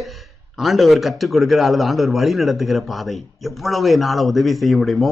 ஆண்டவர் கற்றுக் கொடுக்கிற அல்லது ஆண்டவர் வழி நடத்துகிற பாதை எவ்வளவு என்னால் உதவி செய்ய முடியுமோ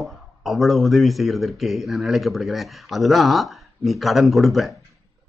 அவ்வளவு உதவி செய்கிறதற்கு நான் நினைக்கப்படுகிறேன் அதுதான் நீ கடன் கொடுப்ப.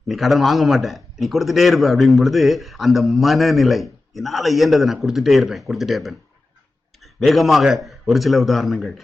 நீ கடன் வாங்க மாட்டேன் நீ கொடுத்துட்டே இருப்ப அப்படிங்கும் பொழுது அந்த மனநிலை என்னால் இயன்றதை நான் கொடுத்துட்டே இருப்பேன் கொடுத்துட்டே இருப்பேன். வேகமாக ஒரு சில உதாரணங்கள்.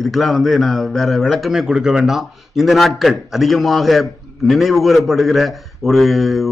இதுக்கெல்லாம் வந்து நான் வேற விளக்கமே கொடுக்க வேண்டாம். இந்த நாட்கள் அதிகமாக நினைவு கூறப்படுகிற ஒரு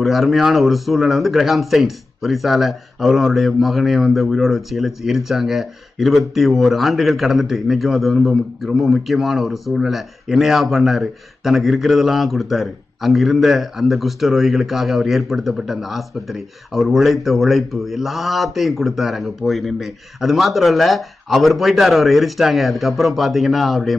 ஒரு அருமையான ஒரு சூழ்நிலை வந்து கிரகாம் சைன்ஸ் ஒரிசால அவரும் அவருடைய மகனையும் வந்து உயிரோடு வச்சு எழுச்சி எரிச்சாங்க. இருபத்தி ஓரு ஆண்டுகள் கடந்துட்டு இன்னைக்கும் அது ரொம்ப முக்- ரொம்ப முக்கியமான ஒரு சூழ்நிலை. என்னையா பண்ணாரு? தனக்கு இருக்கிறதெல்லாம் கொடுத்தாரு. அங்க இருந்த அந்த குஷ்டரோகிகளுக்காக அவர் ஏற்படுத்தப்பட்ட அந்த ஆஸ்பத்திரி அவர் உழைத்த உழைப்பு எல்லாத்தையும் கொடுத்தாரு அங்க போய் நின்று அது மாத்திரம் இல்ல அவர் போயிட்டார் அவரை எரிச்சிட்டாங்க. அதுக்கப்புறம் பாத்தீங்கன்னா அவருடைய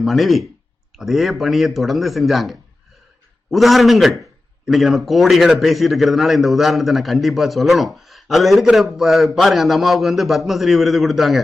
மனைவி அதே பணியை தொடர்ந்து செஞ்சாங்க. உதாரணங்கள். இன்னைக்கு நம்ம கோடிகளை பேசிட்டு இருக்கிறதுனால இந்த உதாரணத்தை நான் கண்டிப்பா சொல்லணும். அதுல இருக்கிற ப- பாருங்க அந்த அம்மாவுக்கு வந்து பத்மஸ்ரீ விருது கொடுத்தாங்க.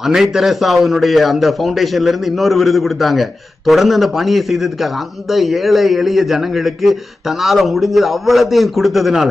அன்னை தெரசாவினுடைய அந்த ஃபவுண்டேஷன்ல இருந்து இன்னொரு விருது கொடுத்தாங்க. தொடர்ந்து அந்த பணியை செய்ததுக்காக அந்த ஏழை எளிய ஜனங்களுக்கு தன்னால முடிஞ்சது அவ்வளத்தையும் கொடுத்ததுனால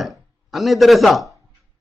அன்னை தெரசா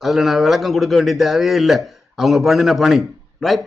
அதுல நான் விளக்கம் கொடுக்க வேண்டிய தேவையே இல்லை. அவங்க பண்ணின பணி ரைட்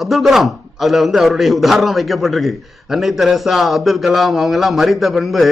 அப்துல் கலாம் அதில் வந்து அவருடைய உதாரணம் வைக்கப்பட்டிருக்கு. அன்னை தெரசா அப்துல் கலாம் அவங்கெல்லாம் மறித்த பின்பு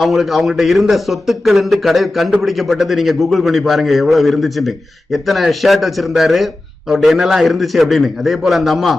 அவங்களுக்கு அவங்கள்ட்ட இருந்த சொத்துக்கள் என்று கடை கண்டுபிடிக்கப்பட்டது நீங்கள் கூகுள் பண்ணி பாருங்கள் எவ்வளவு இருந்துச்சுன்னு. எத்தனை ஷர்ட் வச்சுருந்தாரு அவர்கிட்ட என்னெல்லாம் இருந்துச்சு அப்படின்னு. அதே போல் அந்த அம்மா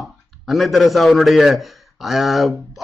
அன்னை தெரசா அவனுடைய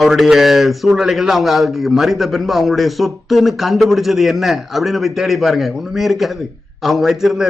அவருடைய சூழ்நிலைகள்ல அவங்க அதுக்கு மறித்த பின்பு அவங்களுடைய சொத்துன்னு கண்டுபிடிச்சது என்ன அப்படின்னு போய் தேடி பாருங்க. ஒண்ணுமே இருக்காது. அவங்க வச்சிருந்த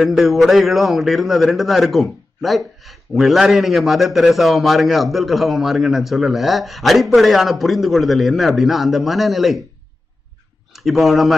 ரெண்டு உடைகளும் அவங்கள்ட்ட இருந்த அது ரெண்டு தான் இருக்கும். ரைட் உங்க எல்லாரையும் நீங்க மத தெரேசாவை மாறுங்க அப்துல் கலாமை மாறுங்க நான் சொல்லல. அடிப்படையான புரிந்து கொள்ளுதல் என்ன அப்படின்னா அந்த மனநிலை. இப்போ நம்ம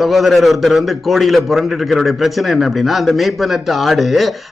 சகோதரர் ஒருத்தர் வந்து கோடியில புரண்டுட்டு இருக்கிறவருடைய பிரச்சனை என்ன அப்படின்னா அந்த மேய்ப்பனற்ற ஆடு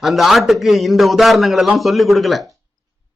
அந்த ஆட்டுக்கு இந்த உதாரணங்கள் எல்லாம் சொல்லி கொடுக்கல.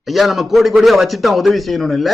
ஐயா நம்ம கோடி கோடியா வச்சுதான் உதவி செய்யணும்னு இல்ல.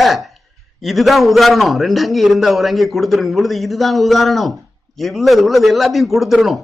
இதுதான் உதாரணம். ரெண்டு அங்கி இருந்தா ஒரு அங்கி கொடுத்துரும் பொழுது இதுதான் உதாரணம். உள்ளது உள்ளது எல்லாத்தையும் கொடுத்துடணும்.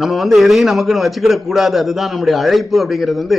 நம்ம வந்து எதையும் நமக்குன்னு வச்சுக்கிட கூடாது அதுதான் நம்முடைய அழைப்பு அப்படிங்கிறது வந்து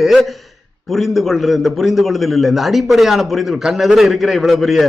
புரிந்து கொள்றது. இந்த புரிந்து கொள்ளுதல் இல்லை. இந்த அடிப்படையான புரிந்து கண்ணெதிர இருக்கிற இவ்வளவு பெரிய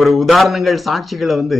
ஒரு உதாரணங்கள் சாட்சிகளை வந்து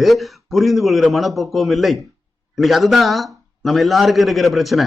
புரிந்து கொள்கிற மனப்பக்குவம் இல்லை. இன்னைக்கு அதுதான் நம்ம எல்லாருக்கும் இருக்கிற பிரச்சனை.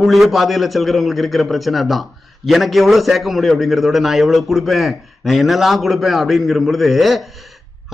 ஊழிய பாதையில செல்கிறவங்களுக்கு இருக்கிற பிரச்சனை அதுதான். எனக்கு எவ்வளவு சேர்க்க முடியும் அப்படிங்கிறத விட நான் எவ்வளவு கொடுப்பேன்? நான் என்னெல்லாம் கொடுப்பேன் அப்படிங்கிற பொழுது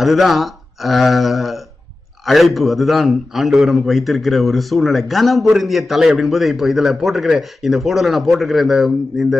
அதுதான் அழைப்பு அதுதான் ஆண்டவர் நமக்கு வைத்திருக்கிற ஒரு சூழ்நிலை. கனம் பொருந்திய தலை அப்படின்போது இப்போ இதில் போட்டிருக்கிற இந்த போட்டோல நான் போட்டிருக்கிற இந்த இந்த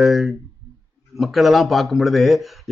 மக்களெல்லாம் பார்க்கும் பொழுது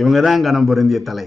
இவங்க தான் கனம் பொருந்திய தலை.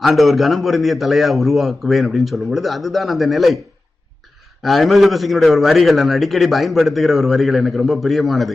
ஆண்டவர் கனம் பொருந்திய தலையா உருவாக்குவேன் அப்படின்னு சொல்லும் பொழுது அதுதான் அந்த நிலை. எம்எல்ஏ ஒரு வரிகள் நான் அடிக்கடி பயன்படுத்துகிற ஒரு வரிகள் எனக்கு ரொம்ப பிரியமானது.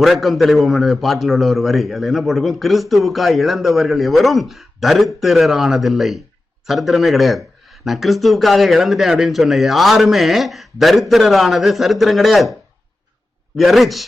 உறக்கம் தெளிவோம் என்ற பாட்டில் உள்ள ஒரு வரி. அதில் என்ன போட்டிருக்கோம்? கிறிஸ்துவுக்காய் இழந்தவர்கள் எவரும் தரித்திரரானதில்லை. சரித்திரமே கிடையாது. நான் கிறிஸ்துவுக்காக இழந்துட்டேன் அப்படின்னு சொன்ன யாருமே தரித்திரரானது சரித்திரம் கிடையாது. ரிச்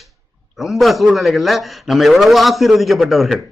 ரொம்ப சூழ்நிலைகள்ல நம்ம எவ்வளவோ ஆசீர்வதிக்கப்பட்டவர்கள்.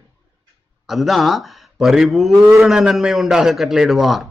அதுதான் பரிபூரண நன்மை உண்டாக கட்டளையிடுவார்.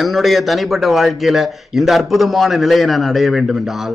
என்னுடைய தனிப்பட்ட வாழ்க்கையில இந்த அற்புதமான நிலையை நான் அடைய வேண்டும் என்றால்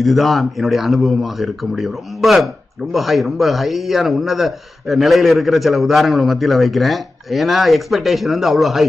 இதுதான் என்னுடைய அனுபவமாக இருக்க முடியும். ரொம்ப ரொம்ப ஹை ரொம்ப ஹையான உன்னத நிலையில இருக்கிற சில உதாரணங்களை மத்தியில் வைக்கிறேன். ஏன்னா எக்ஸ்பெக்டேஷன் வந்து அவ்வளோ high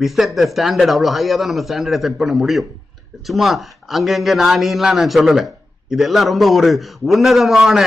we set the standard அவ்வளோ ஹையாக தான் நம்ம ஸ்டாண்டர்டை செட் பண்ண முடியும். சும்மா அங்கங்க நான் நீன்லாம் நான் சொல்லலை. இதெல்லாம் ரொம்ப ஒரு உன்னதமான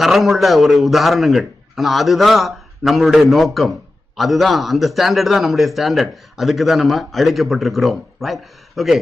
தரமுள்ள ஒரு உதாரணங்கள். ஆனால் அதுதான் நம்மளுடைய நோக்கம். அதுதான் அந்த ஸ்டாண்டர்ட் தான் நம்முடைய ஸ்டாண்டர்ட் அதுக்கு தான் நம்ம அழைக்கப்பட்டிருக்கிறோம். Right okay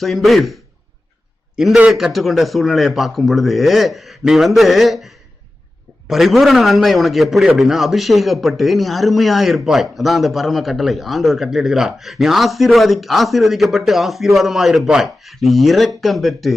so in brief இன்றைய கற்றுக்கொண்ட சூழ்நிலையை பார்க்கும் பொழுது நீ வந்து பரிபூரண நன்மை உனக்கு எப்படி அப்படின்னா அபிஷேகப்பட்டு நீ அருமையா இருப்பாய் அதான் அந்த பரம கட்டளை. ஆண்டவர் கட்டளை எடுக்கிறார் நீ ஆசீர்வாதி ஆசீர்வதிக்கப்பட்டு ஆசீர்வாதமா இருப்பாய் நீ இரக்கம் பெற்று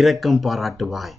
இரக்கம் பாராட்டுவாய்.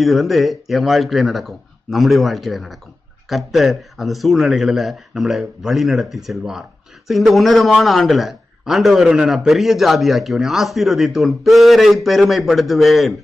இது வந்து என் வாழ்க்கையில நடக்கும். நம்முடைய வாழ்க்கையில நடக்கும். கர்த்தர் அந்த சூழ்நிலைகளில் நம்மளை வழி நடத்தி செல்வார். ஸோ இந்த உன்னதமான ஆண்டில் ஆண்டவர் உன்னை நான் பெரிய ஜாதியாக்கி உன்னை ஆசீர்வதித்து உன் பேரை பெருமைப்படுத்துவேன்.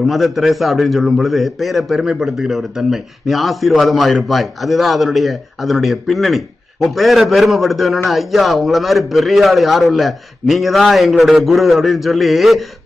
ஒரு மத திரேசா அப்படின்னு சொல்லும் பொழுது பேரை பெருமைப்படுத்துகிற ஒரு தன்மை. நீ ஆசீர்வாதமா இருப்பாய். அதுதான் அதனுடைய அதனுடைய பின்னணி. உன் பேரை பெருமைப்படுத்த வேணும்னா ஐயா உங்களை மாதிரி பெரிய ஆள் யாரும் இல்ல. நீங்க தான் எங்களுடைய குரு அப்படின்னு சொல்லி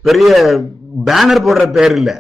பெரிய பேனர் போடுற பேர் இல்ல.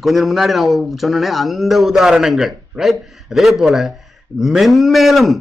கொஞ்சம் முன்னாடி நான் சொன்னனே அந்த உதாரணங்கள் ரைட் அதே போல மென்மேலும்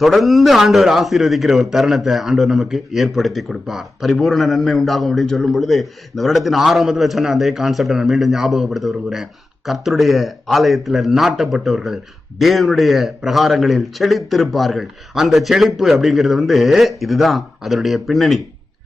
தொடர்ந்து ஆண்டவர் ஆசீர்வதிக்கிற ஒரு தருணத்தை ஆண்டவர் நமக்கு ஏற்படுத்தி கொடுப்பார். பரிபூரண நன்மை உண்டாகும் அப்படின்னு சொல்லும் பொழுது இந்த வருடத்தின் ஆரம்பத்தில் சொன்ன அந்த கான்செப்டை நான் மீண்டும் ஞாபகப்படுத்த விரும்புகிறேன். கர்த்தருடைய ஆலயத்தில் நாட்டப்பட்டவர்கள் தேவனுடைய பிரகாரங்களில் செழித்திருப்பார்கள். அந்த செழிப்பு அப்படிங்கிறது வந்து இதுதான் அதனுடைய பின்னணி.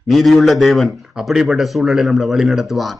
நீதியுள்ள தேவன் அப்படிப்பட்ட சூழ்நிலையில் நம்மளை வழி நடத்துவார்.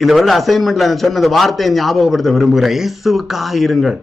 இந்த வருட அசைன்மெண்ட்ல நான் சொன்ன வார்த்தையை ஞாபகப்படுத்த விரும்புகிறேன். இயேசுக்காக இருங்கள்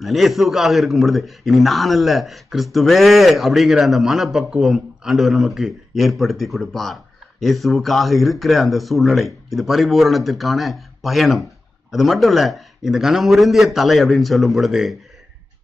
இயேசுக்காக இயேசுவுக்காக இருக்கும் பொழுது இனி நான் அல்ல கிறிஸ்துவே அப்படிங்கிற அந்த மனப்பக்குவம் ஆண்டவர் நமக்கு ஏற்படுத்தி கொடுப்பார். இயேசுவுக்காக இருக்கிற அந்த சூழ்நிலை இது பரிபூரணத்திற்கான பயணம். அது மட்டும் இல்ல இந்த கனமுருந்திய தலை அப்படின்னு சொல்லும் பொழுது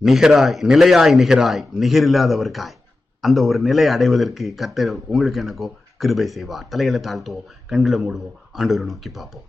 நிகராய் நிலையாய் நிகராய் நிகரில்லாதவர்காய் அந்த ஒரு நிலை அடைவதற்கு கர்த்தர் உங்களுக்கு எனக்கோ கிருபை செய்வார். தலைகளை தாழ்த்துவோம் கண்களை மூடுவோம் ஆண்டவரை நோக்கி பார்ப்போம்.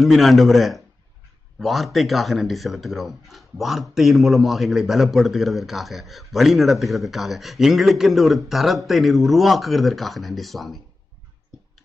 அன்பின் ஆண்டவரை வார்த்தைக்காக நன்றி செலுத்துகிறோம். வார்த்தையின் மூலமாக எங்களை பலப்படுத்துகிறதற்காக வழி நடத்துகிறதற்காக எங்களுக்கென்று ஒரு தரத்தை நீர் உருவாக்குகிறதற்காக நன்றி சுவாமி.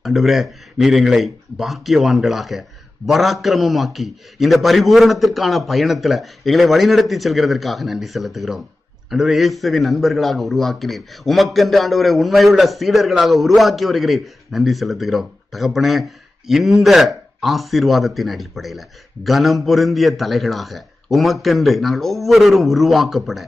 ஆண்டவரே நீர் எங்களை பாக்கியவான்களாக பராக்கிரமமாக்கி இந்த பரிபூரணத்திற்கான பயணத்துல எங்களை வழிநடத்தி செல்கிறதற்காக நன்றி செலுத்துகிறோம். அன்றுவரே இயேசுவின் நண்பர்களாக உருவாக்கினீர். உமக்கென்று ஆண்டவரை உண்மையுள்ள சீடர்களாக உருவாக்கி வருகிறீர். நன்றி செலுத்துகிறோம். தகப்பனே இந்த ஆசீர்வாதத்தின் அடிப்படையில் கனம் பொருந்திய தலைகளாக உமக்கென்று நாங்கள் ஒவ்வொருவரும் உருவாக்கப்பட.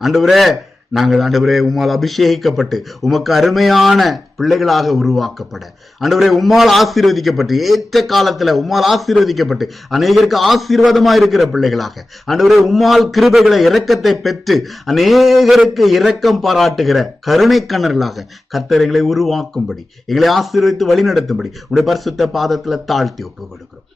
அன்றுவரே நாங்கள் ஆண்டவரே உம்மால் அபிஷேகிக்கப்பட்டு உமக்கு அருமையான பிள்ளைகளாக உருவாக்கப்பட. ஆண்டவரே உம்மால் ஆசீர்வதிக்கப்பட்டு ஏற்ற காலத்துல உம்மால் ஆசீர்வதிக்கப்பட்டு அநேகருக்கு ஆசீர்வாதமா இருக்கிற பிள்ளைகளாக. ஆண்டவரே உம்மால் கிருபைகளை இரக்கத்தை பெற்று அநேகருக்கு இரக்கம் பாராட்டுகிற கருணை கண்ணர்களாக கத்தரைகளை எங்களை உருவாக்கும்படி எங்களை ஆசீர்வதித்து வழிநடத்தும்படி உடைய பரிசுத்த பாதத்துல தாழ்த்தி ஒப்பு கொடுக்கிறோம்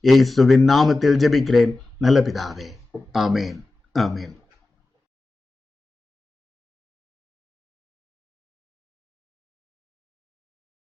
ஏசுவின் நாமத்தில் ஜெபிக்கிறேன். நல்ல பிதாவே. ஆமேன். ஆமேன்.